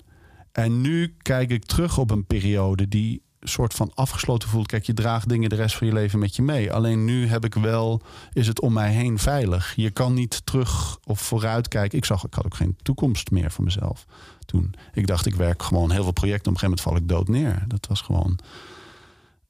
En nu kijk ik terug op een periode die soort van afgesloten voelt. Kijk, je draagt dingen de rest van je leven met je mee. Alleen nu heb ik wel, is het om mij heen veilig. Je kan niet terug of vooruit kijken. Ik zag, ik had ook geen toekomst meer voor mezelf toen. Ik dacht, ik werk gewoon heel veel projecten. Op een gegeven moment val ik dood neer. Dat was gewoon.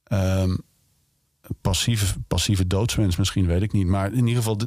ehm, passieve, passieve doodswens misschien, weet ik niet. Maar in ieder geval,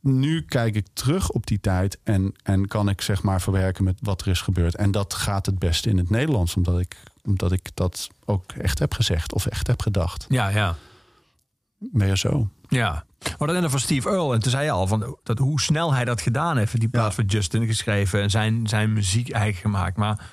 nu kijk ik terug op die tijd en, en kan ik zeg maar verwerken met wat er is gebeurd. En dat gaat het beste in het Nederlands, omdat ik, omdat ik dat ook echt heb gezegd of echt heb gedacht. Ja, ja. Meer zo. Ja. Maar dan van Steve Earle. En toen zei je al van dat, hoe snel hij dat gedaan heeft. Die plaat Ja. voor Justin geschreven. En zijn, zijn muziek eigen gemaakt. Maar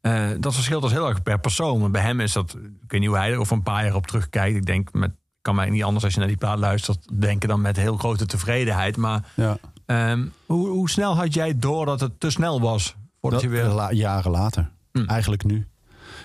eh, dat verschilt dus heel erg per persoon. Want bij hem is dat... Ik weet niet hoe hij er over een paar jaar op terugkijkt. Ik denk, met, kan mij niet anders als je naar die plaat luistert... denken dan met heel grote tevredenheid. Maar Ja. ehm, hoe, hoe snel had jij door dat het te snel was? Voordat Dat, je weer... la- jaren later. Hm. Eigenlijk nu.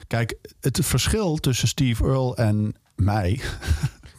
Kijk, het verschil tussen Steve Earle en mij.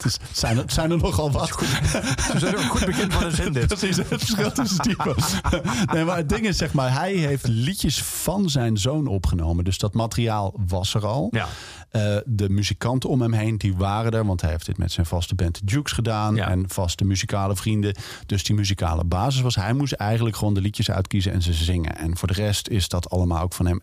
Het is- zijn, er, zijn er nogal wat. Het is een goed begin van een zin dit. Precies, het verschil tussen Steve Earle. Nee, maar het ding is, zeg maar, hij heeft liedjes van zijn zoon opgenomen. Dus dat materiaal was er al. Ja. Eh, de muzikanten om hem heen, die waren er. Want hij heeft dit met zijn vaste band Dukes gedaan. Ja. En vaste muzikale vrienden. Dus die muzikale basis was... Hij moest eigenlijk gewoon de liedjes uitkiezen en ze zingen. En voor de rest is dat allemaal ook van hem.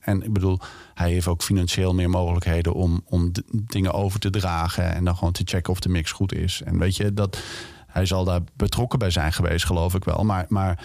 En ik bedoel, hij heeft ook financieel meer mogelijkheden... om, om dingen over te dragen. En dan gewoon te checken of de mix goed is. En weet je, dat... Hij zal daar betrokken bij zijn geweest, geloof ik wel. Maar, maar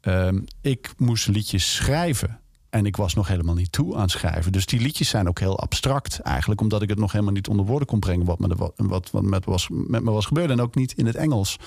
ehm, ik moest liedjes schrijven. En ik was nog helemaal niet toe aan schrijven. Dus die liedjes zijn ook heel abstract eigenlijk. Omdat ik het nog helemaal niet onder woorden kon brengen. Wat, me, wa- wat, wat met, was, met me was gebeurd. En ook niet in het Engels.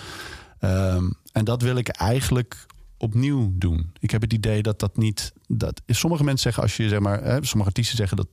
Ehm, en dat wil ik eigenlijk opnieuw doen. Ik heb het idee dat dat niet... Dat, sommige mensen zeggen als je zeg maar... Hè, sommige artiesten zeggen dat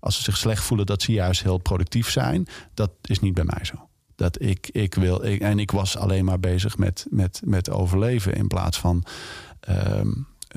als ze zich slecht voelen... dat ze juist heel productief zijn. Dat is niet bij mij zo. Dat ik, ik wil... En ik was alleen maar bezig met, met, met overleven... in plaats van... ehm,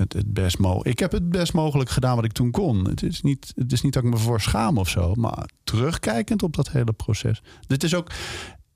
het, best mo ik heb het best mogelijk gedaan wat ik toen kon. Het is, niet, het is niet dat ik me voor schaam of zo. Maar terugkijkend op dat hele proces. Dit is ook.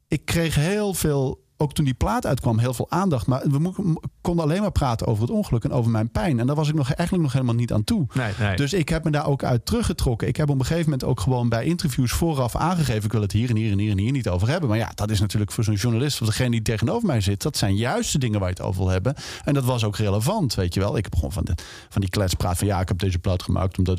Ik kreeg heel veel. Ook toen die plaat uitkwam, heel veel aandacht. Maar we konden alleen maar praten over het ongeluk en over mijn pijn. En daar was ik nog, eigenlijk nog helemaal niet aan toe. Nee, nee. Dus ik heb me daar ook uit teruggetrokken. Ik heb op een gegeven moment ook gewoon bij interviews vooraf aangegeven... ik wil het hier en hier en hier en hier niet over hebben. Maar ja, dat is natuurlijk voor zo'n journalist... of degene die tegenover mij zit... dat zijn juist de dingen waar je het over wil hebben. En dat was ook relevant, weet je wel. Ik heb gewoon van, de, van die kletspraat van... ja, ik heb deze plaat gemaakt omdat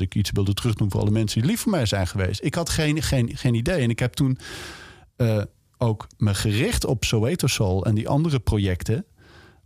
ik iets wilde terugdoen... voor alle mensen die lief voor mij zijn geweest. Ik had geen, geen, geen idee. En ik heb toen eh, ook me gericht op Soweto Soul... en die andere projecten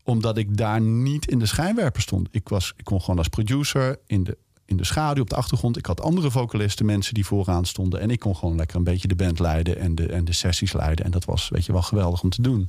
omdat ik daar niet in de schijnwerper stond. Ik, was, ik kon gewoon als producer in de, in de schaduw op de achtergrond. Ik had andere vocalisten, mensen die vooraan stonden. En ik kon gewoon lekker een beetje de band leiden en de, en de sessies leiden. En dat was, weet je wel, geweldig om te doen.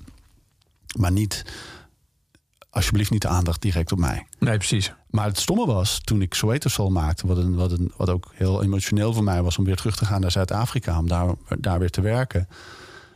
Maar niet, alsjeblieft niet de aandacht direct op mij. nee, precies. Maar het stomme was, toen ik Soweto Soul maakte... Wat, een, wat, een, wat ook heel emotioneel voor mij was... om weer terug te gaan naar Zuid-Afrika... om daar, daar weer te werken.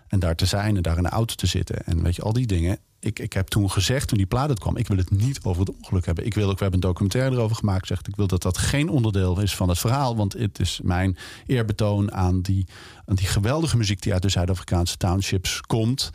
En daar te zijn en daar in de auto te zitten. En weet je, al die dingen. Ik, ik heb toen gezegd, toen die plaat uit kwam... ik wil het niet over het ongeluk hebben. Ik wil ook, we hebben een documentaire erover gemaakt. Zegt, ik wil dat dat geen onderdeel is van het verhaal. Want het is mijn eerbetoon aan die, aan die geweldige muziek... die uit de Zuid-Afrikaanse townships komt...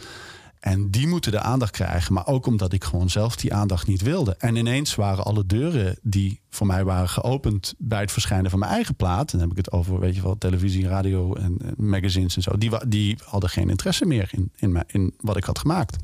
En die moeten de aandacht krijgen. Maar ook omdat ik gewoon zelf die aandacht niet wilde. En ineens waren alle deuren die voor mij waren geopend bij het verschijnen van mijn eigen plaat. Dan heb ik het over, weet je wel, televisie, radio en, magazines en zo. Die, die hadden geen interesse meer in, in, mij, in wat ik had gemaakt.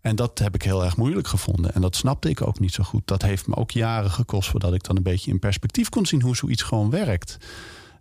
En dat heb ik heel erg moeilijk gevonden. En dat snapte ik ook niet zo goed. Dat heeft me ook jaren gekost voordat ik dan een beetje in perspectief kon zien hoe zoiets gewoon werkt.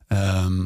Ehm,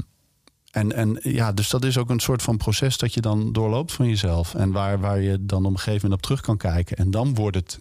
en, en ja, dus dat is ook een soort van proces dat je dan doorloopt van jezelf. En waar, waar je dan op een gegeven moment op terug kan kijken. En dan wordt het,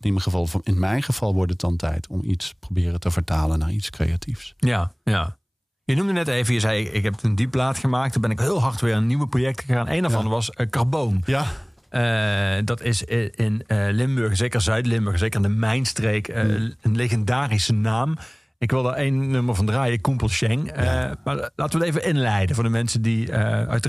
in mijn geval, in mijn geval wordt het dan tijd om iets proberen te vertalen naar iets creatiefs. Ja, ja. Je noemde net even, je zei ik heb een die plaat gemaakt. Toen ben ik heel hard weer aan nieuwe projecten gegaan. Een daarvan Ja. was uh, Carboon. Ja, Eh, dat is i- in eh, Limburg, zeker Zuid-Limburg, zeker in de Mijnstreek, eh, Hmm. een legendarische naam. Ik wil daar één nummer van draaien, Koempel Sheng. Eh, Maar laten we het even inleiden voor de mensen die eh, uit de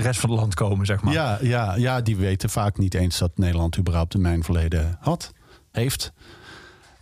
rest van het land komen, zeg maar. ja, ja, ja, die weten vaak niet eens dat Nederland überhaupt een mijnverleden had, heeft.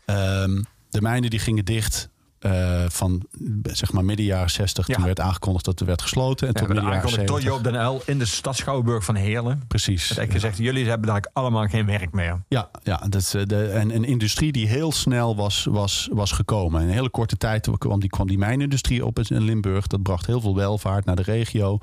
Ehm, de mijnen die gingen dicht eh, van zeg maar midden jaren 60. Ja. Toen werd aangekondigd dat er werd gesloten. En We tot hebben midden jaren aangekondigd door 70. Joop den in de stad Schouwburg van Heerlen. Precies. Het echt gezegd, jullie hebben daar allemaal geen werk meer. Ja, ja dat is, eh, de, en een industrie die heel snel was, was, was gekomen. In een hele korte tijd kwam die, kwam die mijnindustrie op in Limburg. Dat bracht heel veel welvaart naar de regio.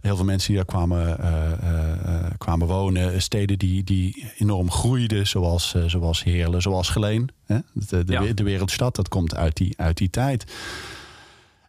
Heel veel mensen die daar kwamen, eh, eh, eh, kwamen wonen. Steden die, die enorm groeiden, zoals, zoals Heerlen, zoals Geleen. Hè? De, de, Ja. de wereldstad, dat komt uit die, uit die tijd.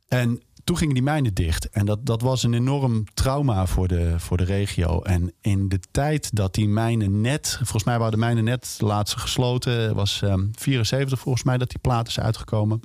En toen gingen die mijnen dicht. En dat, dat was een enorm trauma voor de, voor de regio. En in de tijd dat die mijnen net... Volgens mij waren de mijnen net de laatste gesloten. was ehm 74 volgens mij dat die plaat is uitgekomen.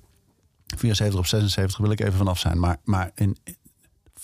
74 of 76 wil ik even vanaf zijn. Maar, maar in,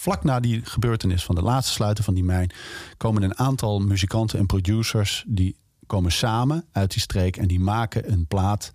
vlak na die gebeurtenis van de laatste sluiten van die mijn... komen een aantal muzikanten en producers... die komen samen uit die streek en die maken een plaat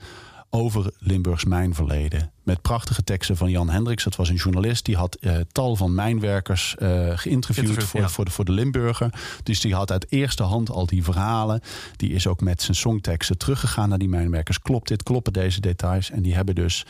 over Limburgs mijnverleden. Met prachtige teksten van Jan Hendricks. Dat was een journalist. Die had eh, tal van mijnwerkers eh, geïnterviewd voor, ja. voor, de, voor de Limburger. Dus die had uit eerste hand al die verhalen. Die is ook met zijn songteksten teruggegaan naar die mijnwerkers. Klopt dit? Kloppen deze details? En die hebben dus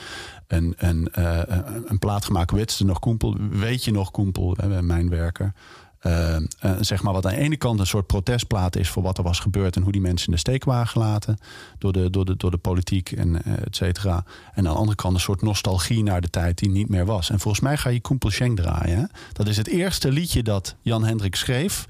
een, een, eh, een, plaat gemaakt. Wetste nog Koempel? Weet je nog Koempel? Mijnwerker. Eh, zeg maar wat aan de ene kant een soort protestplaat is voor wat er was gebeurd en hoe die mensen in de steek waren gelaten door de, door de, door de politiek en eh, et cetera. En aan de andere kant een soort nostalgie naar de tijd die niet meer was. En volgens mij ga je Koempel Schenk draaien. Dat is het eerste liedje dat Jan Hendrik schreef.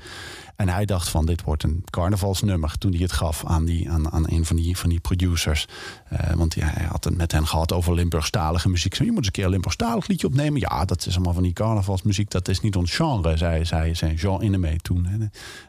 En hij dacht van dit wordt een carnavalsnummer toen hij het gaf aan, die, aan, aan een van die, van die producers. Eh, want hij had het met hen gehad over Limburgstalige muziek. Je moet eens een keer een Limburgstalig liedje opnemen. Ja, dat is allemaal van die carnavalsmuziek. Dat is niet ons genre, zei, zei, zei Jean Innemee toen. Hè.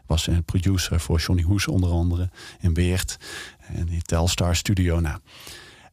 Was een producer voor Johnny Hoes onder andere in Weert. En die Telstar Studio. Nou.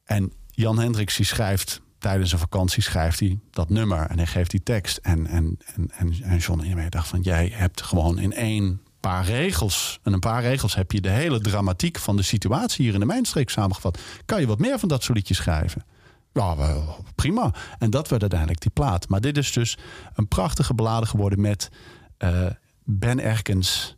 En Jan Hendricks die schrijft tijdens een vakantie schrijft hij dat nummer en hij geeft die tekst. En, en, en, en, John dacht van jij hebt gewoon in één paar regels. En een paar regels heb je de hele dramatiek van de situatie hier in de mijnstreek samengevat. Kan je wat meer van dat soort schrijven? Ja, wel, prima. En dat werd uiteindelijk die plaat. Maar dit is dus een prachtige ballade geworden met eh, Ben Erkens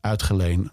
uitgeleen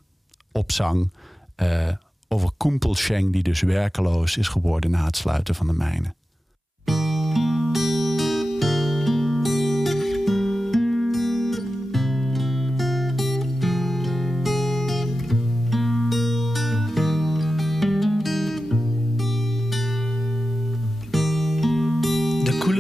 op zang. eh, over Koempelscheng, die dus werkeloos is geworden na het sluiten van de mijnen.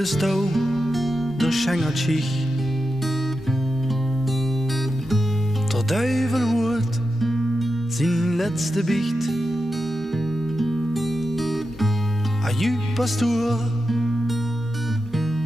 De koele stouw, der duivel wordt zijn laatste biecht. Aju, pastoor,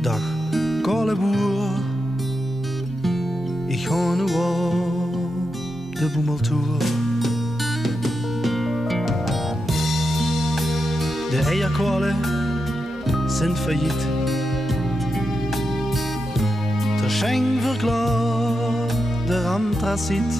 dag, kale. Ik ga nu op de boemeltour. De eierkwallen sind failliet. Verklaart der Anthrazit.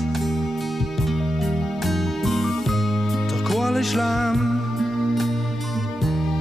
Der Kohle Schlamm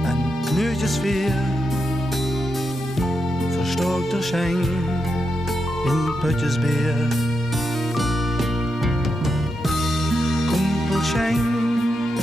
en Nötjes weer. Verstockt der Schenk in Putjesbeer. Kumpelschenk,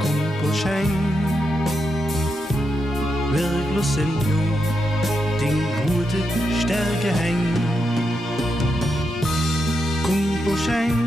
Kumpelschenk werklos sind nu den gute Stärke hängen. Kumpelschein,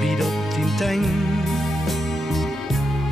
wieder den Teng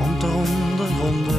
und der Runde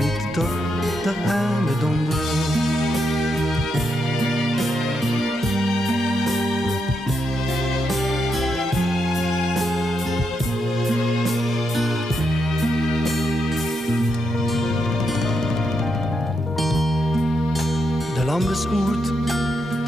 liegt doch der arme Dunder. De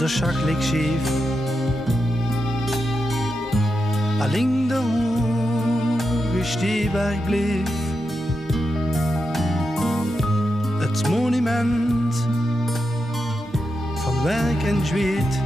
de schak ligt scheef. Alleen de hoge bleef. Het monument van werk en zweet.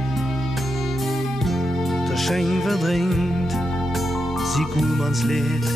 De Schenk verdringt, zie Koelmans leed.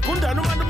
sekundani umantu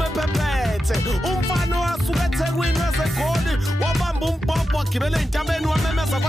umfana ethekwini wasegoli wabamba umpopo wagibela ey'ntabeni wamemeza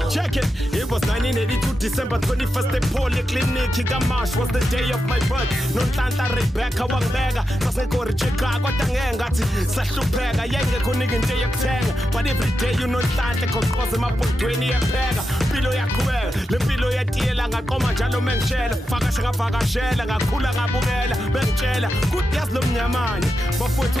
Check it. It was 1982 December 21st, the polyclinic. Kamash was the day of my birth. Nonhlanta Rebecca wangibeka. Sasekori Chicago kodwa ngathi sahlupheka. Yengekho nika into yokuthenga. But every day you nonhlanta koqoza emabhodweni yepheka. Impilo yaqhubeka. Le mpilo yetiyela ngaqoma njalo mengishela. Vakasha ngavakashela ngakhula ngabukela. Bengitshela kuthi yazi lo mnyamanye. Bafowethu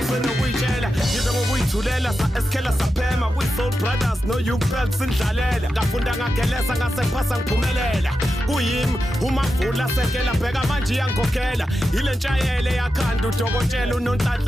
usenokuyitshela. Yize ngokuyithulela sa esikhela saphema. We soul brothers no you belt sindlalela. Ngafunda ngageleza ngasephasa ngiphumelela. Kuyimi umavula sekela bheka manje iyangikhokhela. Ile ntshayele yakhanda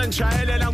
ngishayelela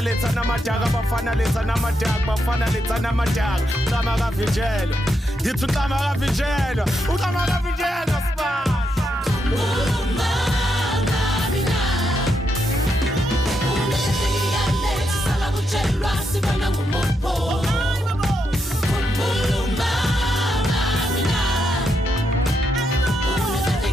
letha namadaka bafana letha namadaka bafana letha namadaka. Ucama kavinjelwa. Ngithi ucama kavinjelwa. Ucama kavinjelwa.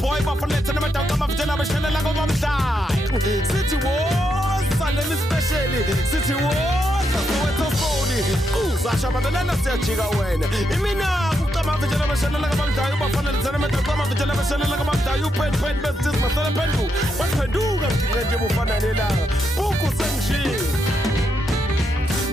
boy bafanethe namadawuka amafutela beshonela kobamhlaya sithi wosa le mispesheli sithi wosa sowetofoni uzashabalelana siyajika wena iminako ucamavinje labeshelela kabamdayo ubafanelise namadawuka amavinje labeshelela kabamdayo upenpeni bezitizi masele phenduka baphenduka mdinqente bufanelelanga buku sengishile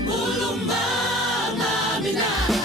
Mulumama mina.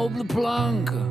Op de planken.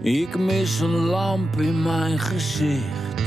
Ik mis een lamp in mijn gezicht.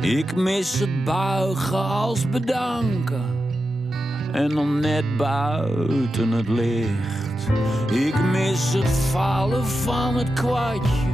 Ik mis het buigen als bedanken. En dan net buiten het licht. Ik mis het vallen van het kwartje.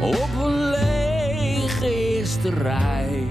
Op een lege eerste rij.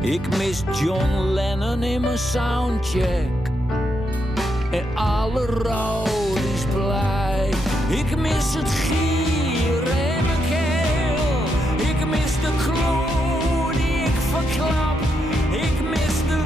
Ik mis John Lennon in mijn soundcheck. En alle rood mis het gier in mijn keel. Ik mis de gloed die ik verklap. Ik mis de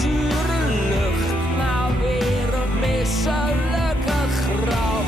zure lucht. Nou weer een misselijke grap.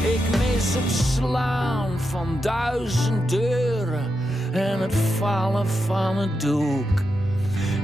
Ik mis het slaan van duizend deuren. En het vallen van het doek.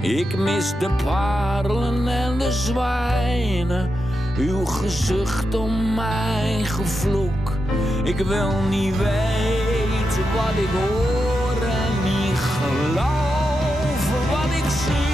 Ik mis de parelen en de zwijnen. Uw gezucht om mijn gevloek. Ik wil niet weten wat ik hoor en niet geloven wat ik zie.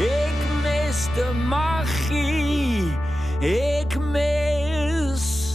Ik mis de magie. Ik mis.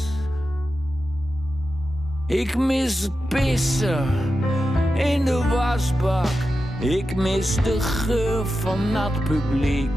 Ik mis het pissen in de wasbak. Ik mis de geur van nat publiek.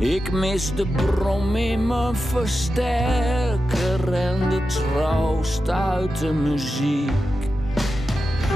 Ik mis de brom in mijn versterker en de troost uit de muziek.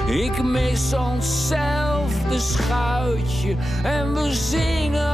Ik mis onszelfde schuitje en we zingen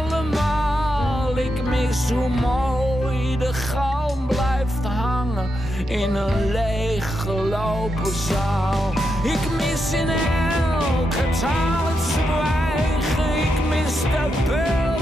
allemaal. Ik mis hoe mooi de galm blijft hangen in een leeggelopen zaal. Ik mis in elke taal het zwijgen. Ik mis de beelden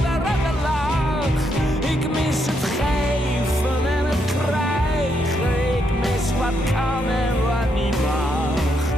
wat kan en wat niet mag.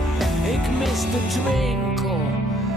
Ik mis de twinkel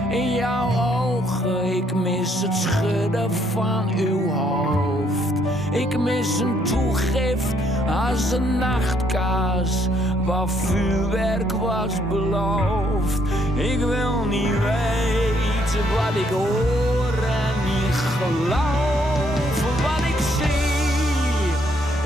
in jouw ogen. Ik mis het schudden van uw hoofd. Ik mis een toegift als een nachtkaas waar vuurwerk was beloofd. Ik wil niet weten wat ik hoor en niet geloven wat ik zie.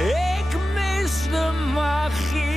Ik mis de magie.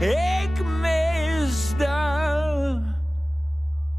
Ik mis de.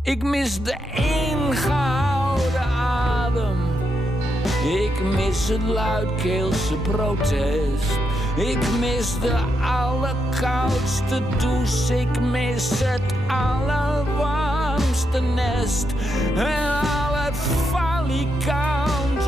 Ik mis de ingehouden adem. Ik mis het luidkeelse protest. Ik mis de allerkoudste douche. Ik mis het allerwarmste nest. En al het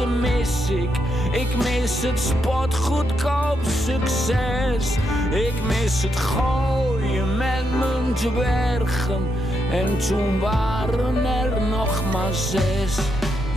falikante mis ik. Ik mis het spotgoedkoop succes. Ik mis het gooien met mijn dwergen. En toen waren er nog maar zes.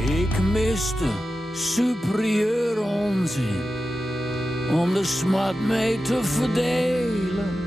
Ik miste superieur onzin om de smart mee te verdelen.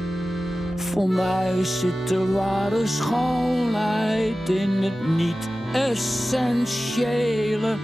Voor mij zit de ware schoonheid in het niet-essentiële.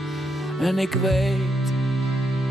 En ik weet,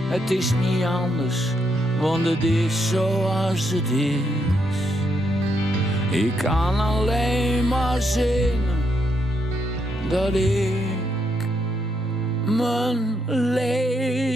het is niet anders, want het is zoals het is. Ik kan alleen maar zingen dat ik mijn leven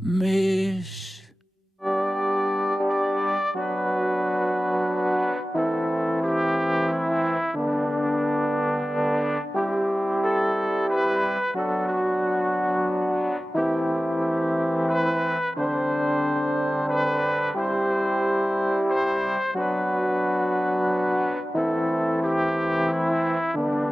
mis.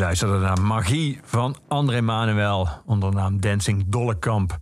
Luisterde naar Magie van André Manuel onder de naam Dancing Dollekamp.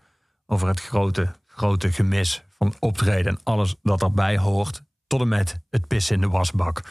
Over het grote, grote gemis van optreden en alles dat erbij hoort. Tot en met het pissen in de wasbak.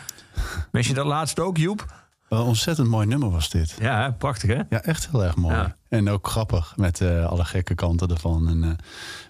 Wist je dat laatst ook, Joep? Wel een ontzettend mooi nummer was dit. Ja, prachtig hè? Ja, echt heel erg mooi. Ja. En ook grappig met eh, alle gekke kanten ervan. En eh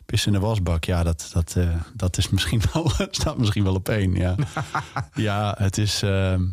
pis in de wasbak, ja, dat, dat, eh, dat is misschien wel, staat misschien wel op één. Ja, ja het, is, ehm,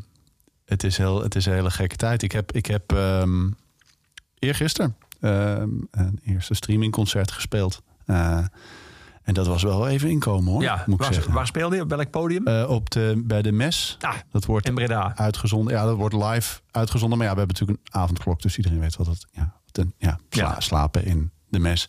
het, is heel, het is een hele gekke tijd. Ik heb, ik heb ehm, eergisteren ehm, een eerste streamingconcert gespeeld. Eh, en dat was wel even inkomen hoor, Ja, moet ik waar, zeggen. waar speelde je? Op welk podium? Eh, op de, bij de mes. Ah, dat wordt in Breda. uitgezonden. Ja, dat wordt live uitgezonden. Maar ja, we hebben natuurlijk een avondklok, dus iedereen weet wat het. Ja, wat een, ja, sla- Ja. slapen in de mes.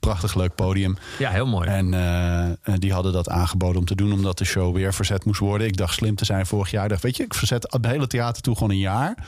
Prachtig leuk podium. Ja, heel mooi. En eh, eh, die hadden dat aangeboden om te doen, omdat de show weer verzet moest worden. Ik dacht slim te zijn vorig jaar. Ik dacht, weet je, ik verzet het hele theater toe gewoon een jaar.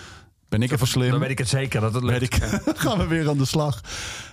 Ben ik even slim? Dan weet ik het zeker dat het lukt. Ik, gaan we weer aan de slag.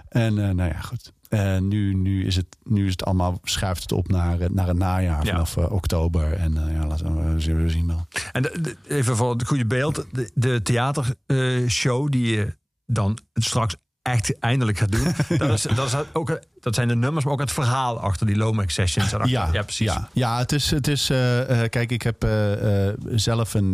En eh, nou ja, goed. En nu, nu, is het, nu is het allemaal, schuift het op naar, naar het najaar Ja. vanaf oktober. En ja, laten we, we zien wel. En de- de- even voor het goede beeld. De, de theatershow die je dan straks echt eindelijk gaat doen. dat, is, dat, is ook, dat zijn de nummers, maar ook het verhaal achter die Lomax Sessions. Ja, ja, precies. Ja, ja het is. Het is eh, eh, kijk, ik heb eh, zelf een.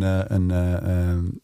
een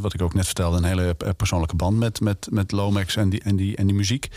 wat ik ook net vertelde, een hele eh, persoonlijke band met, met, met Lomax en die, en, die, en die muziek.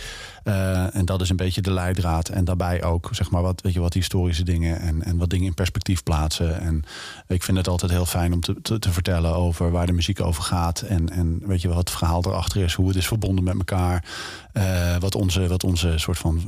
Eh, en dat is een beetje de leidraad. En daarbij ook, zeg maar, wat, weet je, wat historische dingen en, en wat dingen in perspectief plaatsen. En ik vind het altijd heel fijn om te, te, te vertellen over waar de muziek over gaat. En, en weet je wat het verhaal erachter is, hoe het is verbonden met elkaar. Eh, wat, onze, wat onze soort van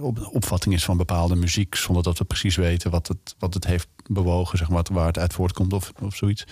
op, opvatting is van bepaalde muziek. Zonder dat we precies weten wat het, wat het heeft bewogen, zeg maar, waar het uit voortkomt of, of zoiets.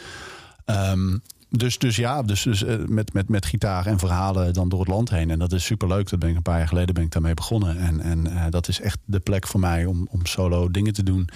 Ehm, dus, dus ja, dus, dus eh, met, met, met gitaar en verhalen dan door het land heen. En dat is superleuk. Dat ben ik een paar jaar geleden ben ik daarmee begonnen. En, en eh, dat is echt de plek voor mij om, om solo dingen te doen.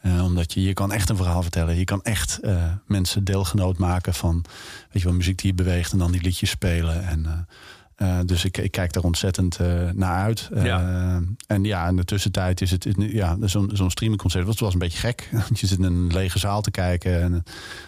Eh, omdat je, je kan echt een verhaal vertellen. Je kan echt mensen deelgenoot maken van weet je wel, muziek die je beweegt en dan die liedjes spelen. En, eh, dus ik, ik kijk daar ontzettend eh, naar uit. Eh, Ja. En ja, in de tussentijd is het ja, zo'n zo'n streamingconcert. Dat was een beetje gek. Want je zit in een lege zaal te kijken en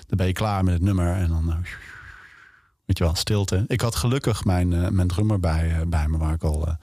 dan ben je klaar met het nummer. En dan, weet je wel, stilte. Ik had gelukkig mijn, mijn drummer bij, bij me, waar ik al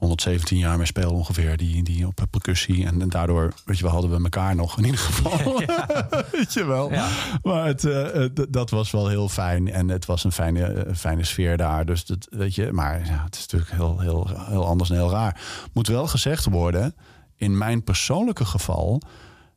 117 jaar mee speel ongeveer. Die, die op percussie. En, en daardoor, weet je wel, hadden we elkaar nog in ieder geval. weet je wel. Ja. Maar het, eh, eh, dat was wel heel fijn. En het was een fijne, eh, fijne sfeer daar. Dus dat, weet je, maar ja, het is natuurlijk heel, heel, heel anders en heel raar. Moet wel gezegd worden, in mijn persoonlijke geval,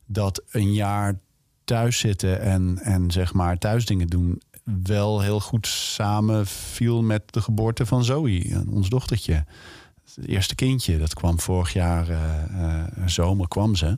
dat een jaar thuis zitten en, en zeg maar thuisdingen doen wel heel goed samen viel met de geboorte van Zoe, ons dochtertje. Het eerste kindje, dat kwam vorig jaar eh, eh, zomer kwam ze.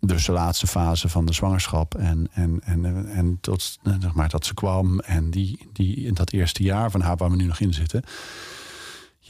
Dus de laatste fase van de zwangerschap. En, en, en, en tot eh, zeg maar, dat ze kwam. En die, die in dat eerste jaar van haar, waar we nu nog in zitten.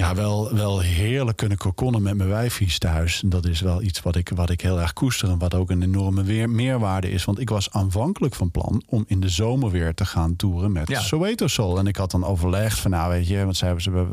Ja, wel, wel heerlijk kunnen kokonnen met mijn wijfies thuis. En dat is wel iets wat ik, wat ik heel erg koester. En wat ook een enorme weer, meerwaarde is. Want ik was aanvankelijk van plan om in de zomer weer te gaan toeren met Ja. Soweto Soul. En ik had dan overlegd van nou weet je, want hebben ze,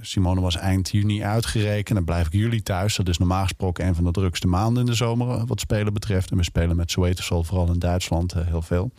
Simone was eind juni uitgerekend. Dan blijf ik juli thuis. Dat is normaal gesproken een van de drukste maanden in de zomer eh, wat spelen betreft. En we spelen met Soweto Soul vooral in Duitsland eh, heel veel.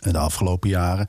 De afgelopen jaren.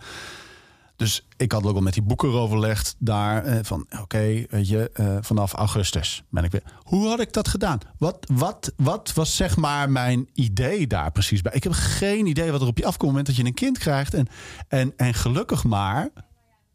Dus ik had ook al met die boeken overlegd daar. eh, van oké, weet je, eh, vanaf augustus ben ik weer. Hoe had ik dat gedaan? Wat, wat, wat was zeg maar mijn idee daar precies bij? Ik heb geen idee wat er op je afkomt het moment dat je een kind krijgt. En, en, en gelukkig maar,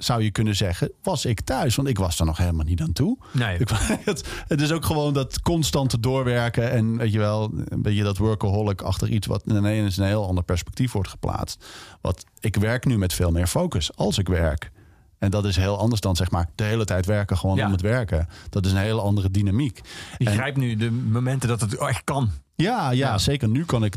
zou je kunnen zeggen, was ik thuis. Want ik was er nog helemaal niet aan toe. Nee. Ik, het, het is ook gewoon dat constante doorwerken. En weet je wel, een beetje dat workaholic achter iets wat in een, heel ander perspectief wordt geplaatst. Wat ik werk nu met veel meer focus als ik werk. En dat is heel anders dan zeg maar de hele tijd werken gewoon Ja. om het werken. Dat is een hele andere dynamiek. Je En- grijpt nu de momenten dat het echt kan. ja, ja, Ja. zeker. Nu kan, ik,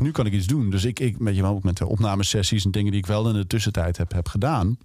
nu kan ik iets doen. Dus ik, ik weet je ook met de opnamesessies en dingen die ik wel in de tussentijd heb, heb gedaan,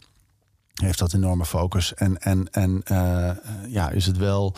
heeft dat enorme focus. En, en, en eh, ja, is het wel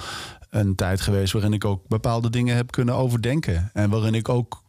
een tijd geweest waarin ik ook bepaalde dingen heb kunnen overdenken. En waarin ik ook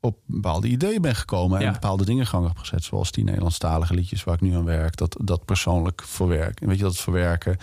op bepaalde ideeën ben gekomen en Ja. bepaalde dingen in gang heb gezet. Zoals die Nederlandstalige liedjes waar ik nu aan werk. Dat, dat persoonlijk verwerken. Weet je, dat verwerken.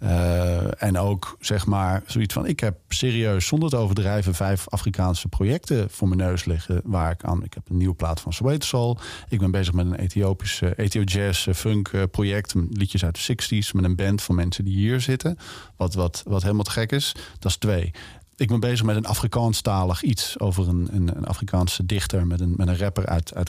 Eh, en ook zeg maar zoiets van: ik heb serieus, zonder te overdrijven, vijf Afrikaanse projecten voor mijn neus liggen. Waar ik aan. Ik heb een nieuwe plaat van Soweto Soul. Ik ben bezig met een Ethiopisch, eh, Ethio Jazz eh, funk eh, project. Liedjes uit de 60s met een band van mensen die hier zitten. Wat, wat, wat helemaal te gek is. Dat is twee. Ik ben bezig met een Afrikaanstalig iets over een, een, een Afrikaanse dichter met een, met een rapper uit, uit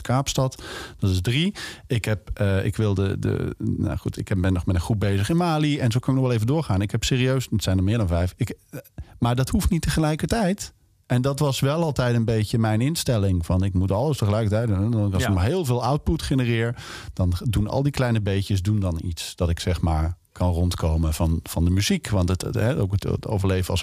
Kaapstad. Dat is drie. Ik, heb, eh, ik wilde de. Nou goed, ik ben nog met een groep bezig in Mali. En zo kan ik nog wel even doorgaan. Ik heb serieus, het zijn er meer dan vijf. Ik, eh, maar dat hoeft niet tegelijkertijd. En dat was wel altijd een beetje mijn instelling. Van ik moet alles tegelijkertijd doen. En Als Ja. ik maar heel veel output genereer, dan doen al die kleine beetjes doen dan iets. Dat ik zeg maar kan rondkomen van, van de muziek. Want het, het, ook het, het overleven als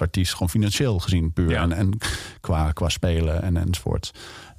artiest, gewoon financieel gezien puur. Ja. En, en qua, qua spelen en enzovoort.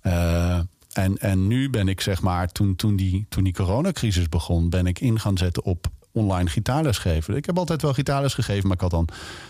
Eh, en, en nu ben ik zeg maar, toen, toen, die, toen die coronacrisis begon, ben ik in gaan zetten op online gitaarles geven. Ik heb altijd wel gitaarles gegeven, maar ik had dan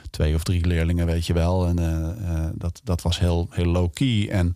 twee of drie leerlingen, weet je wel. En eh, eh, dat, dat was heel, heel low-key. En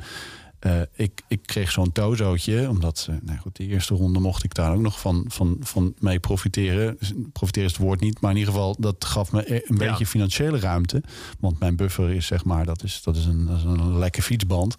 eh, ik, ik kreeg zo'n tozootje, omdat eh, nou goed, de eerste ronde mocht ik daar ook nog van, van, van mee profiteren. Dus, profiteren is het woord niet, maar in ieder geval, dat gaf me e- een Ja. beetje financiële ruimte. Want mijn buffer is zeg maar, dat is, dat is, een, dat is een lekke fietsband.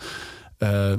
Eh,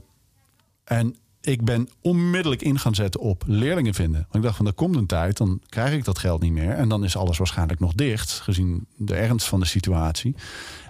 en ik ben onmiddellijk in gaan zetten op leerlingen vinden. Want ik dacht van, er komt een tijd, dan krijg ik dat geld niet meer. En dan is alles waarschijnlijk nog dicht, gezien de ernst van de situatie.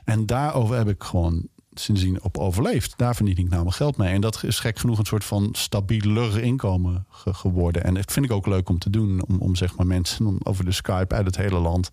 En daarover heb ik gewoon sindsdien op overleefd. Daar verdien ik namelijk geld mee. En dat is gek genoeg een soort van stabieler inkomen ge- geworden. En dat vind ik ook leuk om te doen. Om, om zeg maar mensen om over de Skype uit het hele land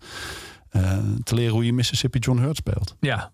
eh, te leren hoe je Mississippi John Hurt speelt. Ja.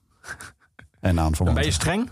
En aan Dan ben je streng?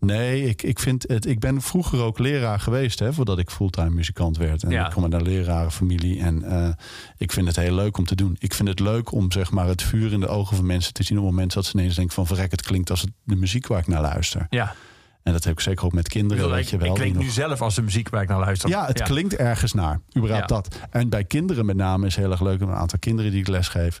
Nee, ik, ik, vind het, ik ben vroeger ook leraar geweest, hè, voordat ik fulltime muzikant werd. En Ja. ik kom uit een lerarenfamilie en eh, ik vind het heel leuk om te doen. Ik vind het leuk om zeg maar, het vuur in de ogen van mensen te zien op het moment dat ze ineens denken van verrek, het klinkt als het, de muziek waar ik naar luister. Ja. En dat heb ik zeker ook met kinderen. Weet je wel, ik klink nog- nu zelf als de muziek waar ik naar luister. ja, het klinkt ergens naar. Überhaupt Ja. dat. En bij kinderen met name is heel erg leuk. Een aantal kinderen die ik lesgeef.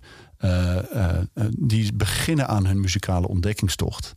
eh, eh, eh, die beginnen aan hun muzikale ontdekkingstocht.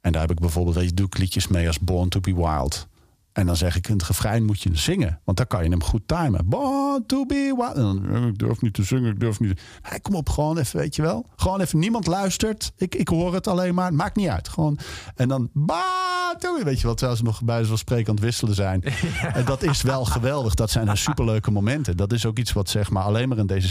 En daar heb ik bijvoorbeeld, je, doe ik liedjes mee als Born to be Wild. En dan zeg ik, in het refrein moet je zingen. Want dan kan je hem goed timen. Born to be wild. En dan, eh, ik durf niet te zingen, ik durf niet. Hey, kom op, gewoon even, weet je wel. Gewoon even, niemand luistert. Ik, ik hoor het alleen maar. Het maakt niet uit. Gewoon. En dan, be, weet je wel. Terwijl ze nog bij zo'n spreken aan het wisselen zijn. En dat is wel geweldig. Dat zijn dan superleuke momenten. Dat is ook iets wat zeg maar alleen maar in deze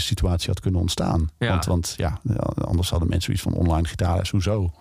situatie had kunnen ontstaan. Ja. Want, want ja, anders hadden mensen iets van online gitaarles. Hoezo?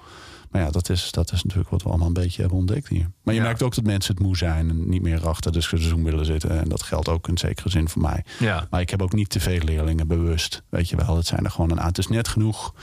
Maar ja, dat is, dat is natuurlijk wat we allemaal een beetje hebben ontdekt hier. Maar je Ja. merkt ook dat mensen het moe zijn en niet meer achter de seizoen willen zitten. En dat geldt ook in zekere zin voor mij. Ja. Maar ik heb ook niet te veel leerlingen bewust. Weet je wel, het zijn er gewoon een aantal. Het is net genoeg.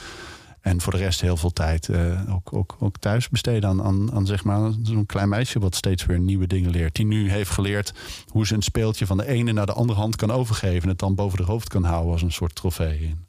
En voor de rest heel veel tijd eh, ook, ook, ook thuis besteden aan, aan, aan zeg maar, zo'n klein meisje wat steeds weer nieuwe dingen leert. Die nu heeft geleerd hoe ze een speeltje van de ene naar de andere hand kan overgeven. En het dan boven de hoofd kan houden als een soort trofee. En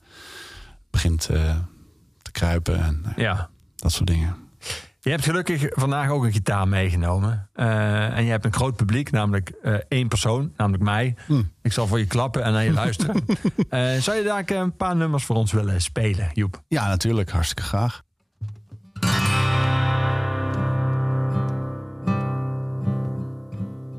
begint eh, te kruipen en eh, ja. Dat soort dingen. Je hebt gelukkig vandaag ook een gitaar meegenomen. Eh, en je hebt een groot publiek, namelijk eh, één persoon, namelijk mij. Hmm. Ik zal voor je klappen en naar je luisteren. Eh, zou je daar een paar nummers voor ons willen spelen, Joep? Ja, natuurlijk. Hartstikke graag.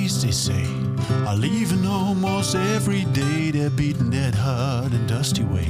East, they say, are leaving almost every day. They're beating that hard and dusty way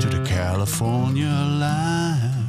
to the California line.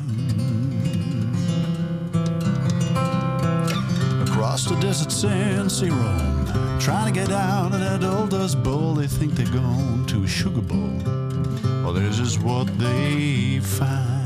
Across the desert sands they roam, trying to get out of that old dust bowl. They think they're going to a sugar bowl. Well, this is what they find.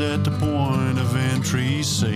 At the point of entry say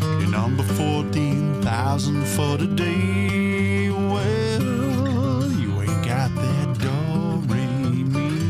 You're number 14,000 for the day. Well, you ain't got that do-re-mi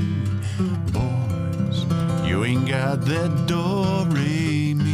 Boys, you ain't got that do-re-mi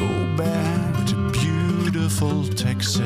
Go back to beautiful Texas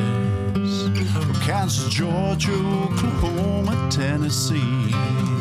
Kansas, Georgia, Oklahoma, Tennessee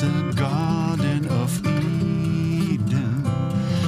California's the Garden of Eden.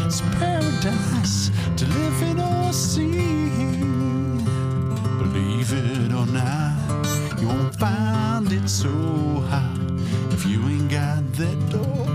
It's paradise to live in or see. Believe it or not, you won't find it so hot if you ain't got that door.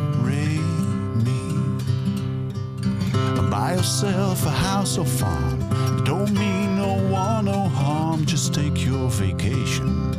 Buy yourself a house or farm. Don't mean no one no harm. Just take your vacation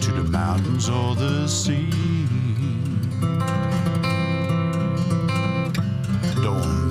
to the mountains or the sea.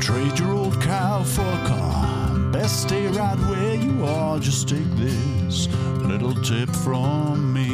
Trade your old cow for a car. Best stay right where you are. Just take this little tip from me.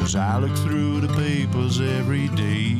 Cause I look through the papers every day.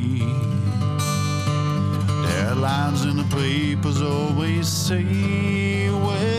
Headlines in the papers always say, well,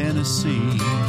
Tennessee.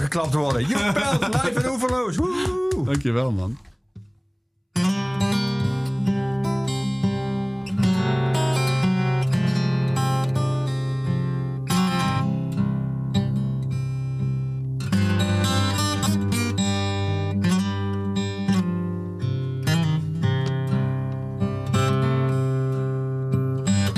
geklapt worden. Je belt live en oeverloos. Woehoe. Dankjewel, man.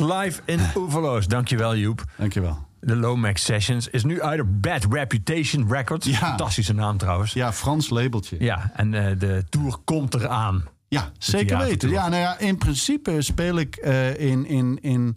Live in Oeverloos. Dankjewel Joep. Dankjewel. De Lomax Sessions is nu uit op Bad Reputation Records. Ja. Fantastische naam trouwens. Ja, Frans labeltje. Ja, en eh, de tour komt eraan. Ja, zeker weten. Ja, nou ja, in principe speel ik eh, in, in, in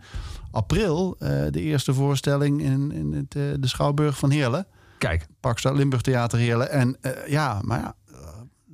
april eh, de eerste voorstelling in, in het, de Schouwburg van Heerlen. Kijk, Parkstad Limburg Theater Heerlen. En ja, maar ja,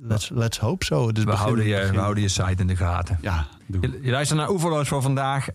let's, let's hope so. Is we houden, je, we houden je site in de gaten. Ja, doe. Je, je luistert naar Oeverloos voor vandaag.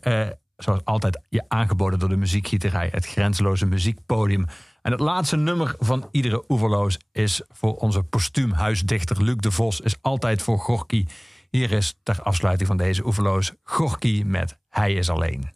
Zoals altijd je aangeboden door de muziekgieterij. Het grenzeloze muziekpodium. En het laatste nummer van iedere Oeverloos is voor onze postuum huisdichter Luc de Vos. Is altijd voor Gorky. Hier is ter afsluiting van deze Oeverloos Gorky met Hij is alleen.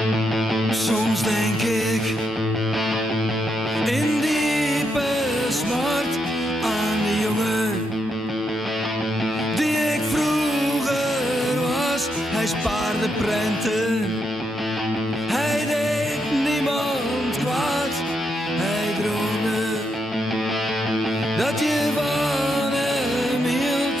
Dat je van hem hield.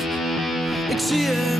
Ik zie hem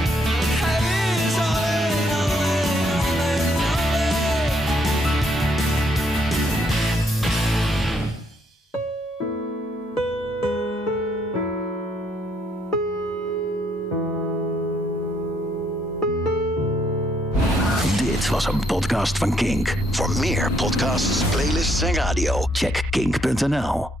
van. Voor meer podcasts, playlists en radio, check kink.nl.